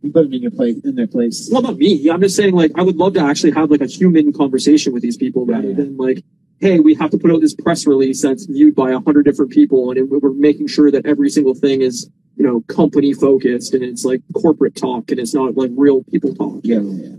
You put them in your place, in their place. Well, not me. I'm just saying, like, I would love to actually have like a human conversation with these people rather Yeah. than like, hey, we have to put out this press release that's viewed by a hundred different people, and it, we're making sure that every single thing is, you know, company focused and it's like corporate talk and it's not like real people talk. Yeah, yeah, yeah.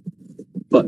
But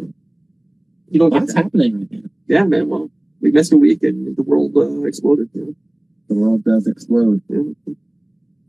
you know, What's happening right now? yeah, man. Well, we missed a week and the world uh, exploded. You The world does explode. yeah.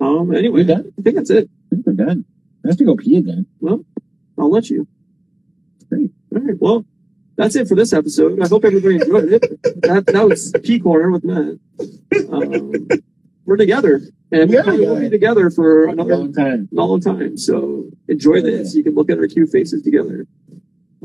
Um. Anyway, done? I think that's it. I think we're done. I have to go pee again. Well, I'll let you. Great. All right. Well, that's it for this episode. I hope everybody enjoyed it. That, that was Key Corner with Matt. Um, we're together, and we Yeah, probably will yeah. be together for another long time. long time. So enjoy this. You can look at our cute faces together.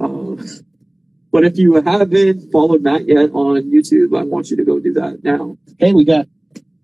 Uh, but if you haven't followed Matt yet on YouTube, I want you to go do that now. Hey, we got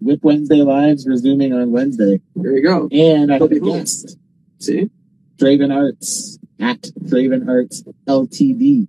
Whip Wednesday lives resuming on Wednesday, There you go. and I have a guest, See? Draven Arts. at Draven Arts Ltd.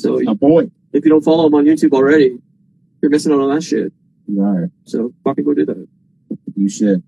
So boy, if you don't follow him on YouTube already, you're missing out on that shit. you are. So fucking go do that. You should.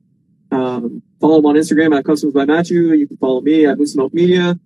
Um, follow him on Instagram at Customs by Matthew. You can follow me at Moose Milk Media.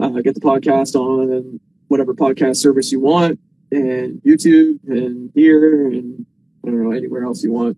Uh, get the podcast on whatever podcast service you want, and YouTube, and here, and I don't know anywhere else you want.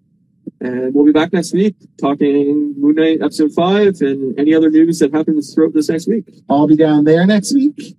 And we'll be back next week talking Moon Knight episode five and any other news that happens throughout this next week. I'll be down there next week.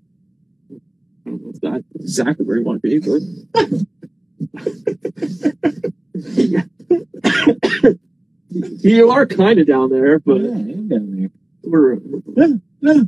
I don't know if that's exactly where you want to be, but you are kind of down there, but yeah, I'm down there. we're Yeah, yeah.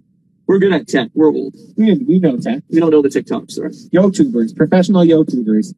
we're good at tech. We're old. We, we know tech. We don't know the TikToks, right? YouTubers, professional YouTubers.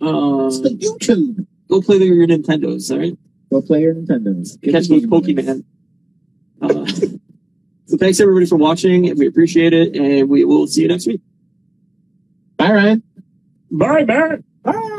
Um, It's the YouTube. go play your Nintendos, all right? Go play your Nintendos. Get Catch those Pokemon. Uh, so thanks everybody for watching. We appreciate it, and we will see you next week. Bye, Ryan. Bye, Barrett. Bye.